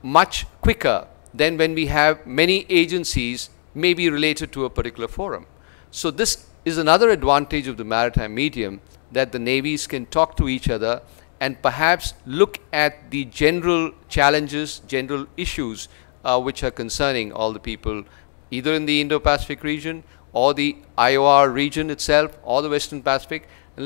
much quicker than when we have many agencies maybe related to a particular forum. So this is another advantage of the maritime medium that the navies can talk to each other and perhaps look at the general challenges, general issues uh, which are concerning all the people either in the Indo-Pacific region or the IOR region itself or the Western Pacific and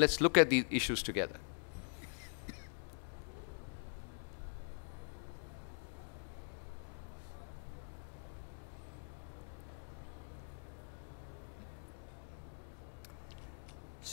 let's look at these issues together.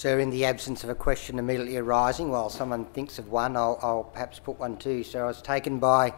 Sir, in the absence of a question immediately arising, while someone thinks of one, I'll, I'll perhaps put one too. So I was taken by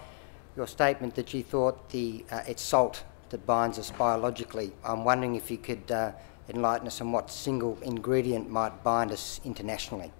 your statement that you thought the, uh, it's salt that binds us biologically. I'm wondering if you could uh, enlighten us on what single ingredient might bind us internationally.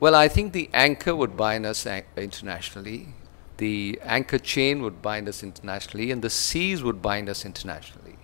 Well, I think the anchor would bind us internationally, the anchor chain would bind us internationally, and the seas would bind us internationally.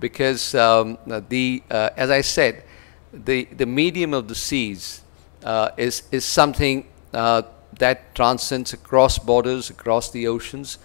Because um, the, uh, as I said, the, the medium of the seas uh, is, is something uh, that transcends across borders, across the oceans.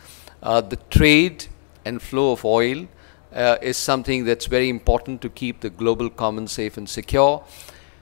Uh, the trade and flow of oil uh, is something that's very important to keep the global commons safe and secure.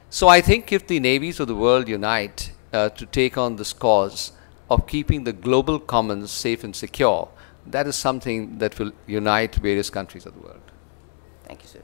So I think if the navies of the world unite uh, to take on this cause of keeping the global commons safe and secure, that is something that will unite various countries of the world. Thank you, sir.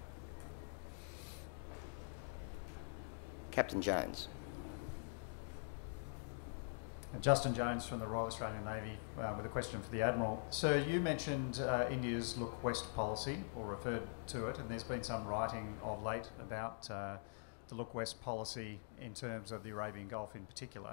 Captain Jones. Justin Jones from the Royal Australian Navy uh, with a question for the Admiral. So you mentioned uh, India's Look West policy, or referred to it, and there's been some writing of late about uh, the Look West policy in terms of the Arabian Gulf in particular.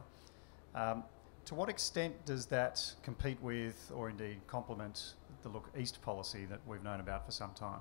Um, to what extent does that compete with, or indeed complement, the Look East policy that we've known about for some time?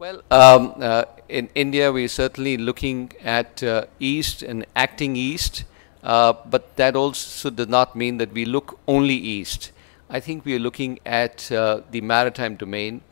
Well, um, uh, in India, we're certainly looking at uh, East and acting East uh, but that also does not mean that we look only east. I think we are looking at uh, the maritime domain.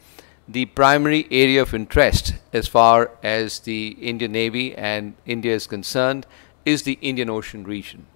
The primary area of interest as far as the Indian Navy and India is concerned is the Indian Ocean region.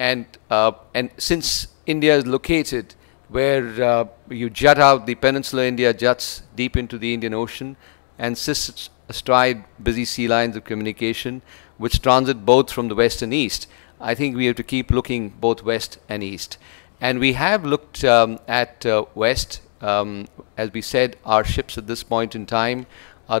And, uh, and since India is located where uh, you jut out, the peninsula India juts deep into the Indian Ocean and sits astride busy sea lines of communication which transit both from the west and east. I think we have to keep looking both west and east. And we have looked um, at uh, west. Um, as we said, our ships at this point in time are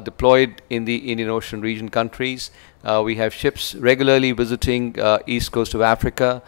deployed in the Indian Ocean region countries. Uh, we have ships regularly visiting uh, east coast of Africa.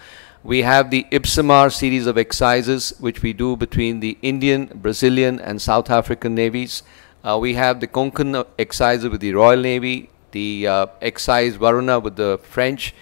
We have the IBSAMAR series of exercises, which we do between the Indian, Brazilian, and South African navies. Uh, we have the Konkan excise with the Royal Navy, the uh, exercise Varuna with the French,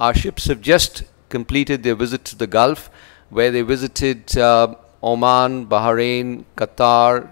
our ships have just completed their visit to the Gulf, where they visited uh, Oman, Bahrain, Qatar,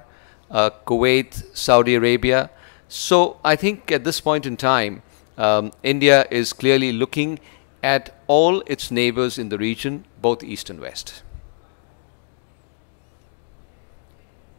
uh, Kuwait, Saudi Arabia. So I think at this point in time, um, India is clearly looking at all its neighbors in the region, both east and west.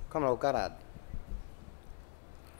Commodore Goddard.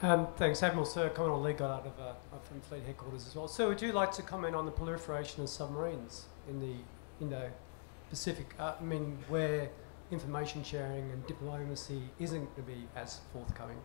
Um, thanks, Admiral Sir. Commodore Lee Goddard of uh, from Fleet Headquarters as well. So would you like to comment on the proliferation of submarines in the Indo-Pacific? Uh, I mean, where information sharing and diplomacy isn't going to be as forthcoming?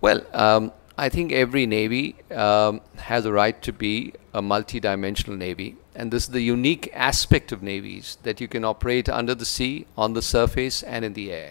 Well, um, I think every navy um, has a right to be a multi-dimensional navy, and this is the unique aspect of navies that you can operate under the sea, on the surface, and in the air.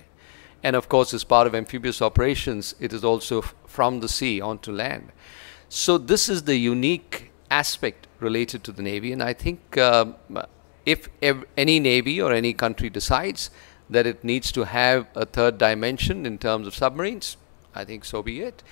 And of course, as part of amphibious operations, it is also from the sea onto land. So this is the unique aspect related to the Navy. And I think um, if any Navy or any country decides that it needs to have a third dimension in terms of submarines, I think so be it.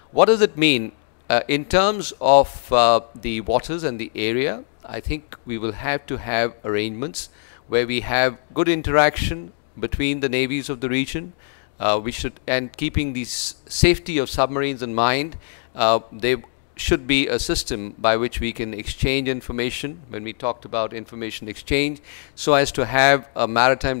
What does it mean? Uh, in terms of uh, the waters and the area, I think we will have to have arrangements where we have good interaction between the navies of the region. Uh, we should, and keeping the safety of submarines in mind, uh, there should be a system by which we can exchange information. When we talked about information exchange so as to have a maritime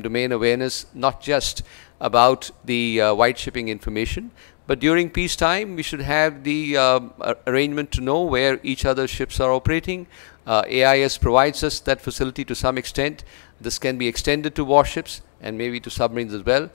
domain awareness not just about the uh, white shipping information but during peacetime we should have the uh, arrangement to know where each other's ships are operating. Uh, AIS provides us that facility to some extent. This can be extended to warships and maybe to submarines as well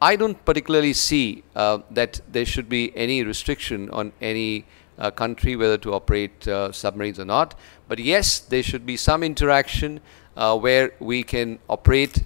I don't particularly see uh, that there should be any restriction on any uh, country whether to operate uh, submarines or not. But yes, there should be some interaction uh, where we can operate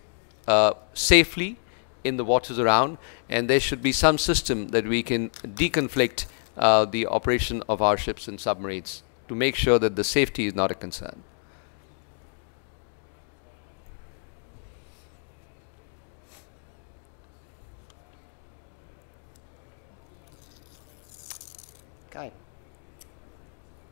uh, safely in the waters around and there should be some system that we can deconflict uh, the operation of our ships and submarines to make sure that the safety is not a concern.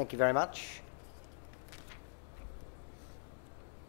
Thank you very much.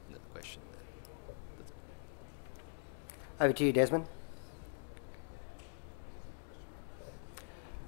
Another question. Over to you, Desmond.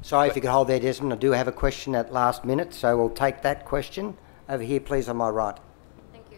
Sorry, if you could hold there, Desmond. I do have a question at last minute, so we'll take that question. Over here, please, on my right. Thank you.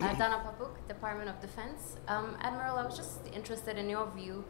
Uh, Dana Papuk, Department of Defense. Um, Admiral, I was just interested in your view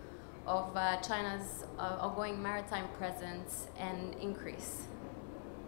of uh, China's uh, ongoing maritime presence and increase.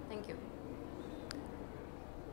Thank you.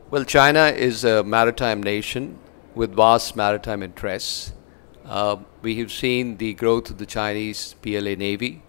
Well, China is a maritime nation with vast maritime interests. Uh, we have seen the growth of the Chinese PLA Navy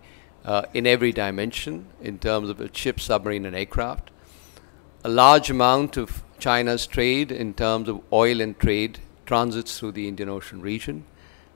uh, in every dimension in terms of its ships, submarine, and aircraft. A large amount of China's trade in terms of oil and trade transits through the Indian Ocean region.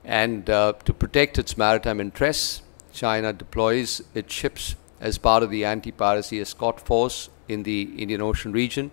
And uh, to protect its maritime interests, China deploys its ships as part of the anti-piracy escort force in the Indian Ocean region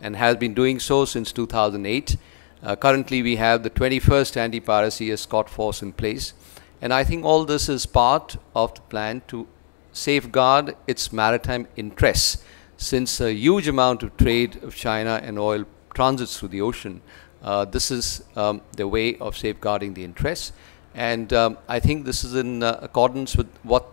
and has been doing so since 2008. Uh, currently, we have the 21st anti-piracy escort force in place. And I think all this is part of the plan to safeguard its maritime interests since a huge amount of trade of China and oil transits through the ocean. Uh, this is um, the way of safeguarding the interests. And um, I think this is in uh, accordance with what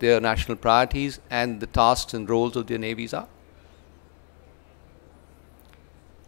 their national priorities and the tasks and roles of their navies are.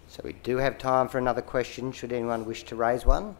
So we do have time for another question, should anyone wish to raise one.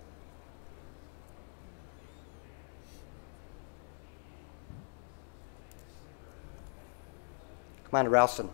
Commander Ralston.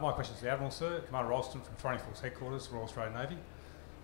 My question is to the Admiral, sir. Commander Ralston from Training Force Headquarters, Royal Australian Navy.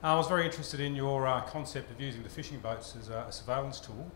Uh, I was very interested in your uh, concept of using the fishing boats as a, a surveillance tool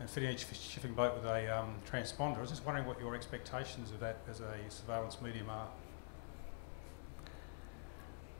and fitting each shipping boat with a um, transponder. I was just wondering what your expectations of that as a surveillance medium are.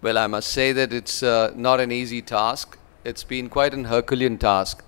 Well, I must say that it's uh, not an easy task. It's been quite an Herculean task.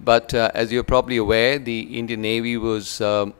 But uh, as you're probably aware, the Indian Navy was um,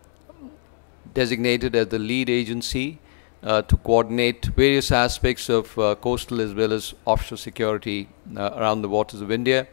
designated as the lead agency uh, to coordinate various aspects of uh, coastal as well as offshore security uh, around the waters of India.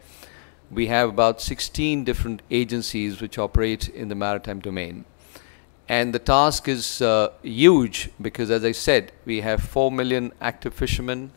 We have about 16 different agencies which operate in the maritime domain. And the task is uh, huge because, as I said, we have 4 million active fishermen,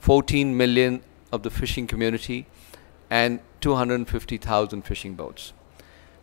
14 million of the fishing community, and 250,000 fishing boats.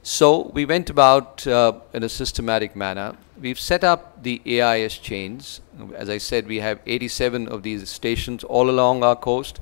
So we went about uh, in a systematic manner. We've set up the AIS chains. As I said, we have 87 of these stations all along our coast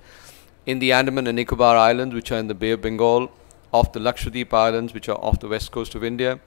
in the Andaman and Nicobar Islands, which are in the Bay of Bengal, off the Lakshadweep Islands, which are off the west coast of India,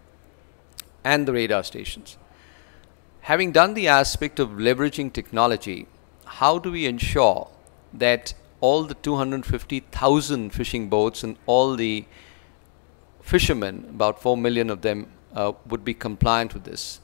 and the radar stations. Having done the aspect of leveraging technology, how do we ensure that all the 250,000 fishing boats and all the fishermen, about 4 million of them, uh, would be compliant with this?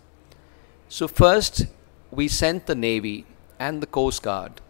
So first, we sent the Navy and the Coast Guard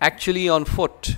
actually on foot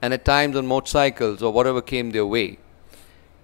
and at times on motorcycles or whatever came their way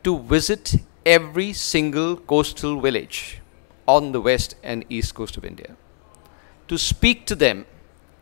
to visit every single coastal village on the west and east coast of India to speak to them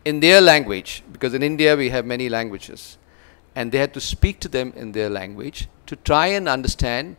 in their language because in India we have many languages and they had to speak to them in their language to try and understand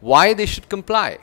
why they should comply.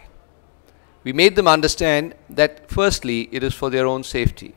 We made them understand that firstly it is for their own safety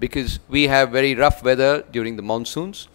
because we have very rough weather during the monsoons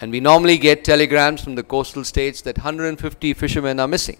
and we normally get telegrams from the coastal states that 150 fishermen are missing.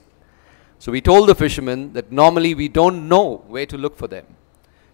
So we told the fishermen that normally we don't know where to look for them.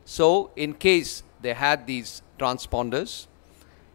So in case they had these transponders,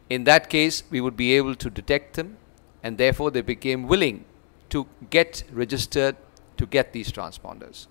in that case we would be able to detect them and therefore they became willing to get registered to get these transponders.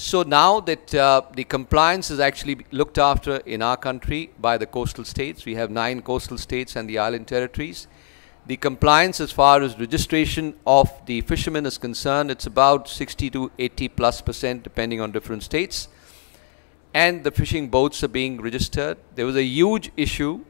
So now that uh, the compliance is actually looked after in our country by the coastal states, we have nine coastal states and the island territories. The compliance as far as registration of the fishermen is concerned, it's about 60 to 80 plus percent depending on different states. And the fishing boats are being registered. There was a huge issue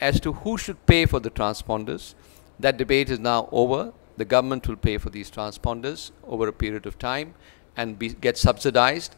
as to who should pay for the transponders. That debate is now over. The government will pay for these transponders over a period of time and be, get subsidized.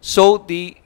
So the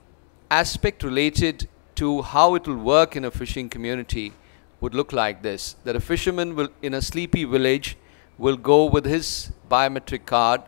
aspect related to how it will work in a fishing community would look like this, that a fisherman will, in a sleepy village will go with his biometric card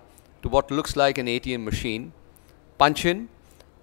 to what looks like an ATM machine punch in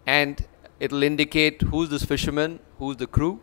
and it'll indicate who's this fisherman, who's the crew.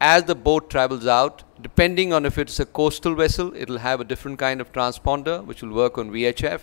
As the boat travels out, depending on if it's a coastal vessel, it'll have a different kind of transponder which will work on VHF.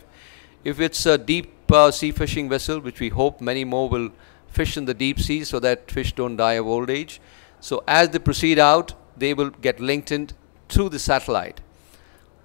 If it's a deep uh, sea fishing vessel, which we hope many more will fish in the deep sea so that fish don't die of old age. So as they proceed out, they will get linked in through the satellite.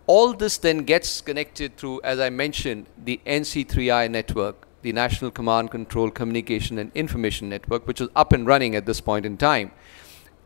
All this then gets connected through, as I mentioned, the NC3I network, the National Command Control Communication and Information Network, which is up and running at this point in time.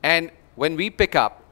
And when we pick up,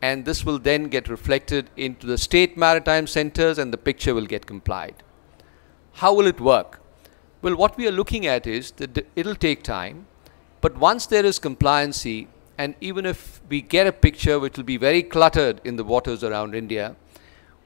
and this will then get reflected into the state maritime centers and the picture will get complied. How will it work? Well, what we are looking at is that it'll take time, but once there is compliancy, and even if we get a picture which will be very cluttered in the waters around India,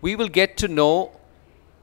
we will get to know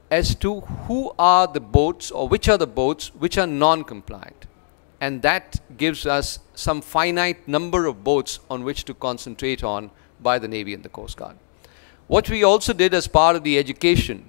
as to who are the boats or which are the boats which are non-compliant. And that gives us some finite number of boats on which to concentrate on by the Navy and the Coast Guard. What we also did as part of the education,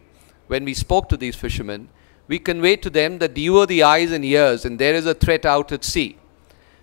when we spoke to these fishermen, we conveyed to them that you are the eyes and ears and there is a threat out at sea.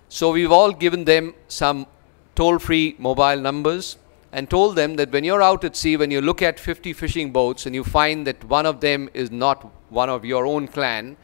So we've all given them some toll-free mobile numbers and told them that when you're out at sea, when you look at 50 fishing boats and you find that one of them is not one of your own clan,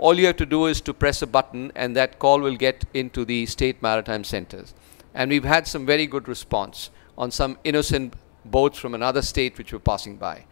all you have to do is to press a button and that call will get into the state maritime centers. And we've had some very good response on some innocent boats from another state which were passing by.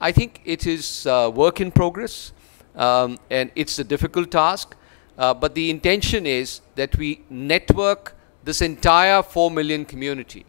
I think it is uh, work in progress um, and it's a difficult task, uh, but the intention is that we network this entire 4 million community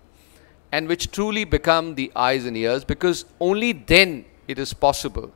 and which truly become the eyes and ears because only then it is possible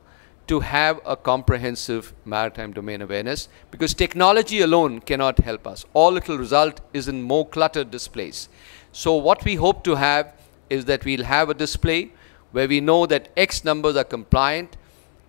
to have a comprehensive maritime domain awareness because technology alone cannot help us. All it will result is in more cluttered displays. So what we hope to have is that we'll have a display where we know that X numbers are compliant,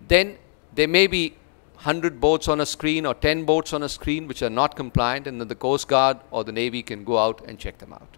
then there may be 100 boats on a screen or 10 boats on a screen which are not compliant and then the Coast Guard or the Navy can go out and check them out.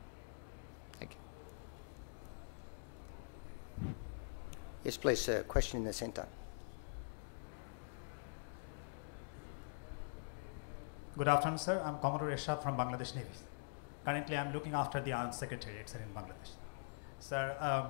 Thank you. Yes, please, uh, question in the centre. Good afternoon, sir. I'm Commodore Eshad from Bangladesh Navy. Currently, I'm looking after the Ion Secretariat, sir, in Bangladesh. Sir, um,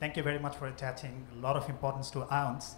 thank you very much for attaching a lot of importance to IONS.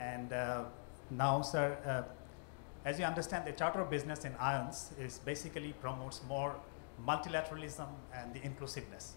And uh, now, sir, uh, as you understand, the charter of business in IONS is basically promotes more multilateralism and the inclusiveness.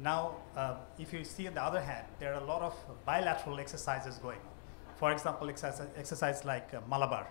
Now, uh, if you see on the other hand, there are a lot of bilateral exercises going on. For example, exercise, exercise like uh, Malabar.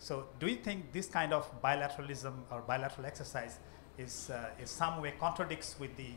So do you think this kind of bilateralism or bilateral exercise is, uh, is some way contradicts with the,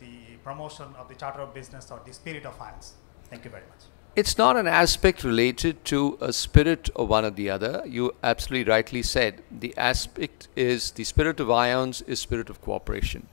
the promotion of the Charter of Business or the spirit of IONS? Thank you very much. It's not an aspect related to a spirit of one or the other. You absolutely rightly said. The aspect is the spirit of IONS is spirit of cooperation.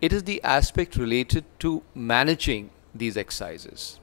It is the aspect related to managing these exercises.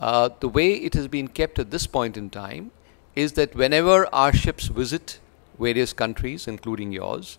Uh, the way it has been kept at this point in time is that whenever our ships visit various countries, including yours,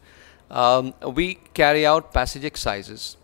um, we carry out passage exercises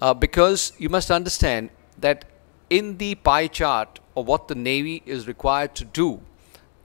uh, because you must understand that in the pie chart of what the Navy is required to do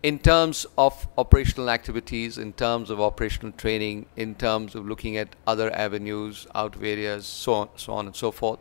in terms of operational activities, in terms of operational training, in terms of looking at other avenues, out of areas, so on, so on and so forth,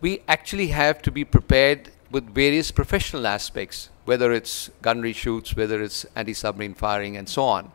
we actually have to be prepared with various professional aspects, whether it's gunnery shoots, whether it's anti-submarine firing, and so on.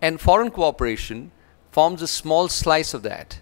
And foreign cooperation forms a small slice of that.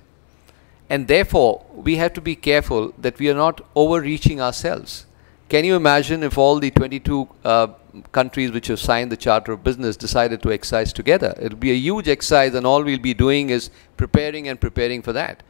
And therefore, we have to be careful that we are not overreaching ourselves. Can you imagine if all the 22 uh, countries which have signed the Charter of Business decided to exercise together? It'll be a huge exercise and all we'll be doing is preparing and preparing for that.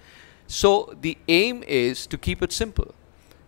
So the aim is to keep it simple.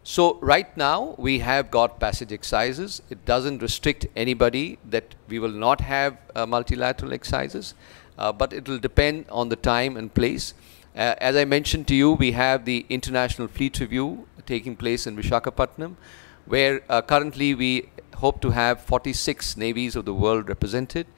So right now we have got passage excises. It doesn't restrict anybody that we will not have uh, multilateral excises, uh, but it will depend on the time and place. Uh, as I mentioned to you, we have the International Fleet Review taking place in Vishakhapatnam where uh, currently we hope to have 46 navies of the world represented.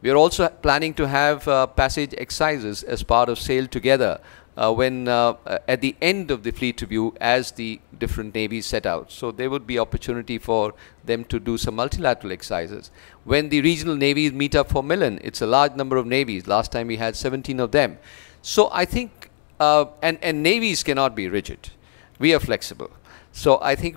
We are also planning to have uh, passage exercises as part of Sail Together when uh, uh, at the end of the fleet review as the different navies set out. So there would be opportunity for them to do some multilateral exercises. When the regional navies meet up for Milan, it's a large number of navies. Last time we had 17 of them. So I think, uh, and, and navies cannot be rigid. We are flexible. So I think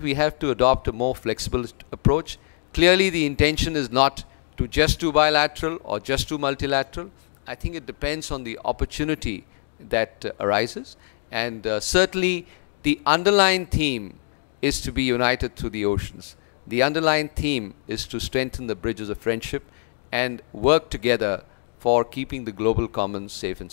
we have to adopt a more flexible approach. Clearly the intention is not to just do bilateral or just do multilateral. I think it depends on the opportunity that uh, arises. And uh, certainly the underlying theme is to be united through the oceans. The underlying theme is to strengthen the bridges of friendship and work together for keeping the global commons safe and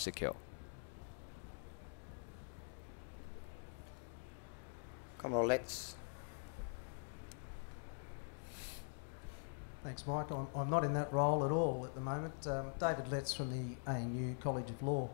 secure. Commodore Letts. Thanks, Mike. I'm, I'm, not in that role at all at the moment. Um, David Letts from the ANU College of Law.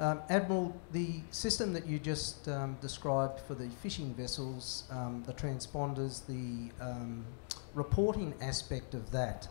Um, Admiral, the system that you just um, described for the fishing vessels, um, the transponders, the um, reporting aspect of that,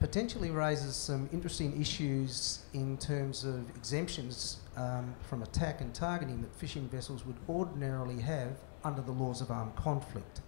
potentially raises some interesting issues in terms of exemptions um, from attack and targeting that fishing vessels would ordinarily have under the laws of armed conflict.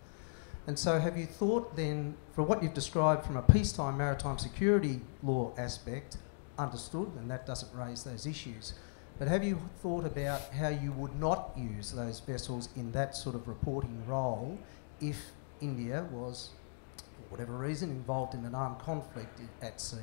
And so have you thought then, for what you've described from a peacetime maritime security law aspect, understood, and that doesn't raise those issues, but have you thought about how you would not use those vessels in that sort of reporting role if India was, for whatever reason, involved in an armed conflict at sea?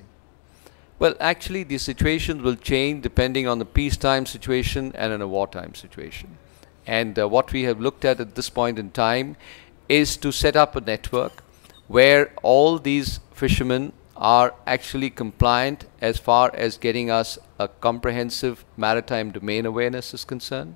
Well, actually, the situations will change depending on the peacetime situation and in a wartime situation. And uh, what we have looked at at this point in time is to set up a network where all these fishermen are actually compliant as far as getting us a comprehensive maritime domain awareness is concerned.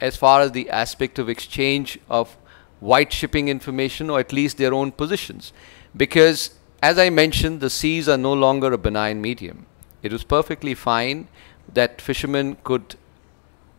As far as the aspect of exchange of white shipping information or at least their own positions. Because as I mentioned, the seas are no longer a benign medium. It was perfectly fine that fishermen could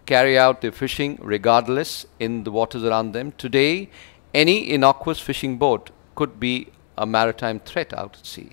carry out their fishing regardless in the waters around them. Today, any innocuous fishing boat could be a maritime threat out at sea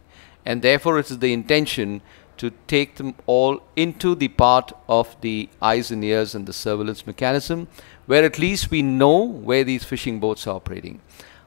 and therefore it is the intention to take them all into the part of the eyes and ears and the surveillance mechanism where at least we know where these fishing boats are operating.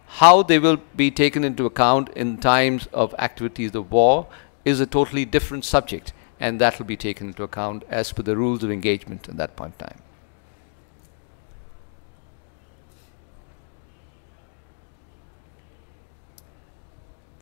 How they will be taken into account in times of activities of war is a totally different subject and that will be taken into account as per the rules of engagement at that point in time.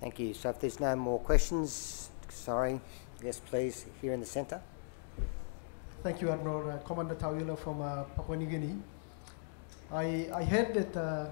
Thank you. So if there's no more questions, sorry, yes, please, here in the centre. Thank you, Admiral uh, Commander Tawila from uh, Papua New Guinea. I, I heard that, uh,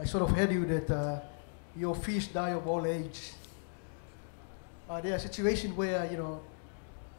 I sort of heard you that uh, your fish die of old age. Uh, there are situations where, you know,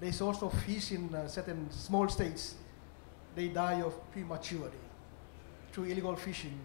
there's also fish in uh, certain small states, they die of prematurity through illegal fishing,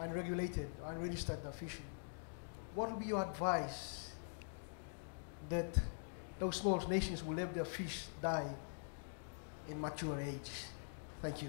unregulated, unregistered fishing what will be your advice that those small nations will let their fish die in mature age? Thank you.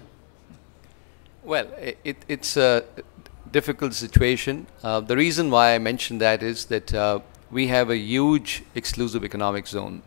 Well, it, it's a difficult situation. Uh, the reason why I mentioned that is that uh, we have a huge exclusive economic zone.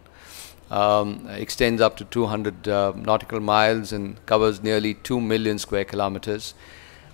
Um, extends up to 200 uh, nautical miles and covers nearly 2 million square kilometers.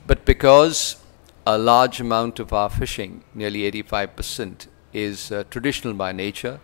But because a large amount of our fishing, nearly 85%, is uh, traditional by nature.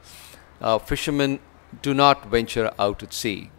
Uh, fishermen do not venture out at sea.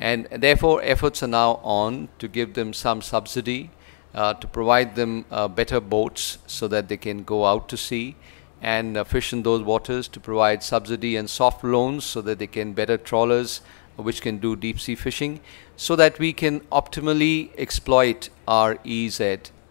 And therefore, efforts are now on to give them some subsidy, uh, to provide them uh, better boats so that they can go out to sea and uh, fish in those waters, to provide subsidy and soft loans so that they can better trawlers which can do deep sea fishing, so that we can optimally exploit our EZ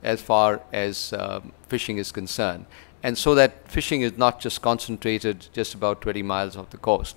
as far as um, fishing is concerned. And so that fishing is not just concentrated just about 20 miles off the coast.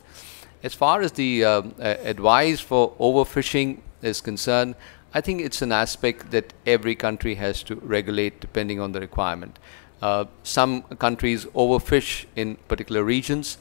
As far as the uh, advice for overfishing is concerned, I think it's an aspect that every country has to regulate depending on the requirement. Uh, some countries overfish in particular regions,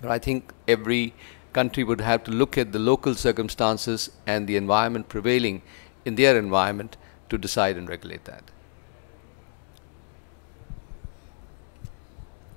but I think every country would have to look at the local circumstances and the environment prevailing in their environment to decide and regulate that.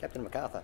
Captain MacArthur.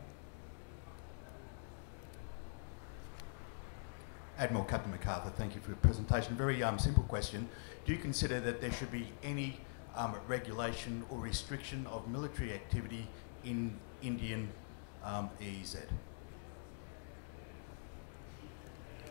Admiral Captain MacArthur, thank you for your presentation. Very um, simple question. Do you consider that there should be any um, regulation or restriction of military activity in Indian um, EEZ?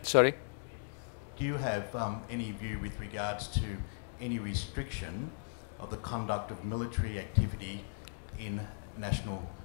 Sorry? Do you have um, any view with regards to any restriction of the conduct of military activity in national EEZ?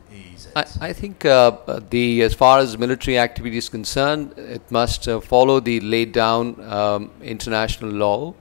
I, I think uh, the as far as military activity is concerned, it must uh, follow the laid down um, international law,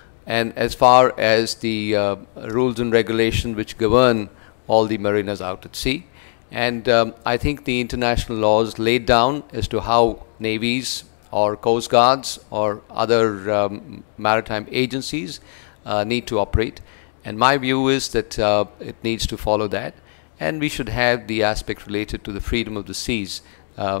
and as far as the uh, rules and regulations which govern all the mariners out at sea. And um, I think the international laws laid down as to how navies or coast guards or other um, maritime agencies uh, need to operate. And my view is that uh, it needs to follow that. And we should have the aspect related to the freedom of the seas uh,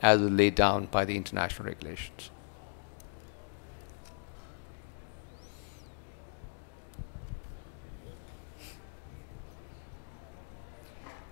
as laid down by the international regulations.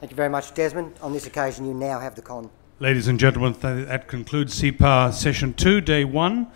Thank you very much, Desmond. On this occasion, you now have the con. Ladies and gentlemen, th- that concludes CPAR Session 2, Day 1.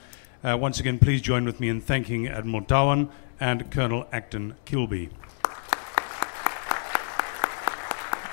Uh, once again, please join with me in thanking Admiral Dhowan and Colonel Acton Kilby.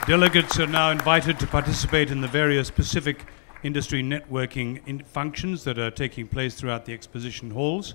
Delegates are now invited to participate in the various Pacific industry networking in functions that are taking place throughout the exposition halls.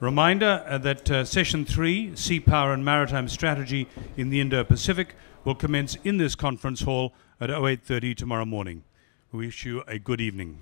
Reminder uh, that uh, Session 3, Sea Power and Maritime Strategy in the Indo-Pacific, will commence in this conference hall at 08.30 tomorrow morning. We wish you a good evening.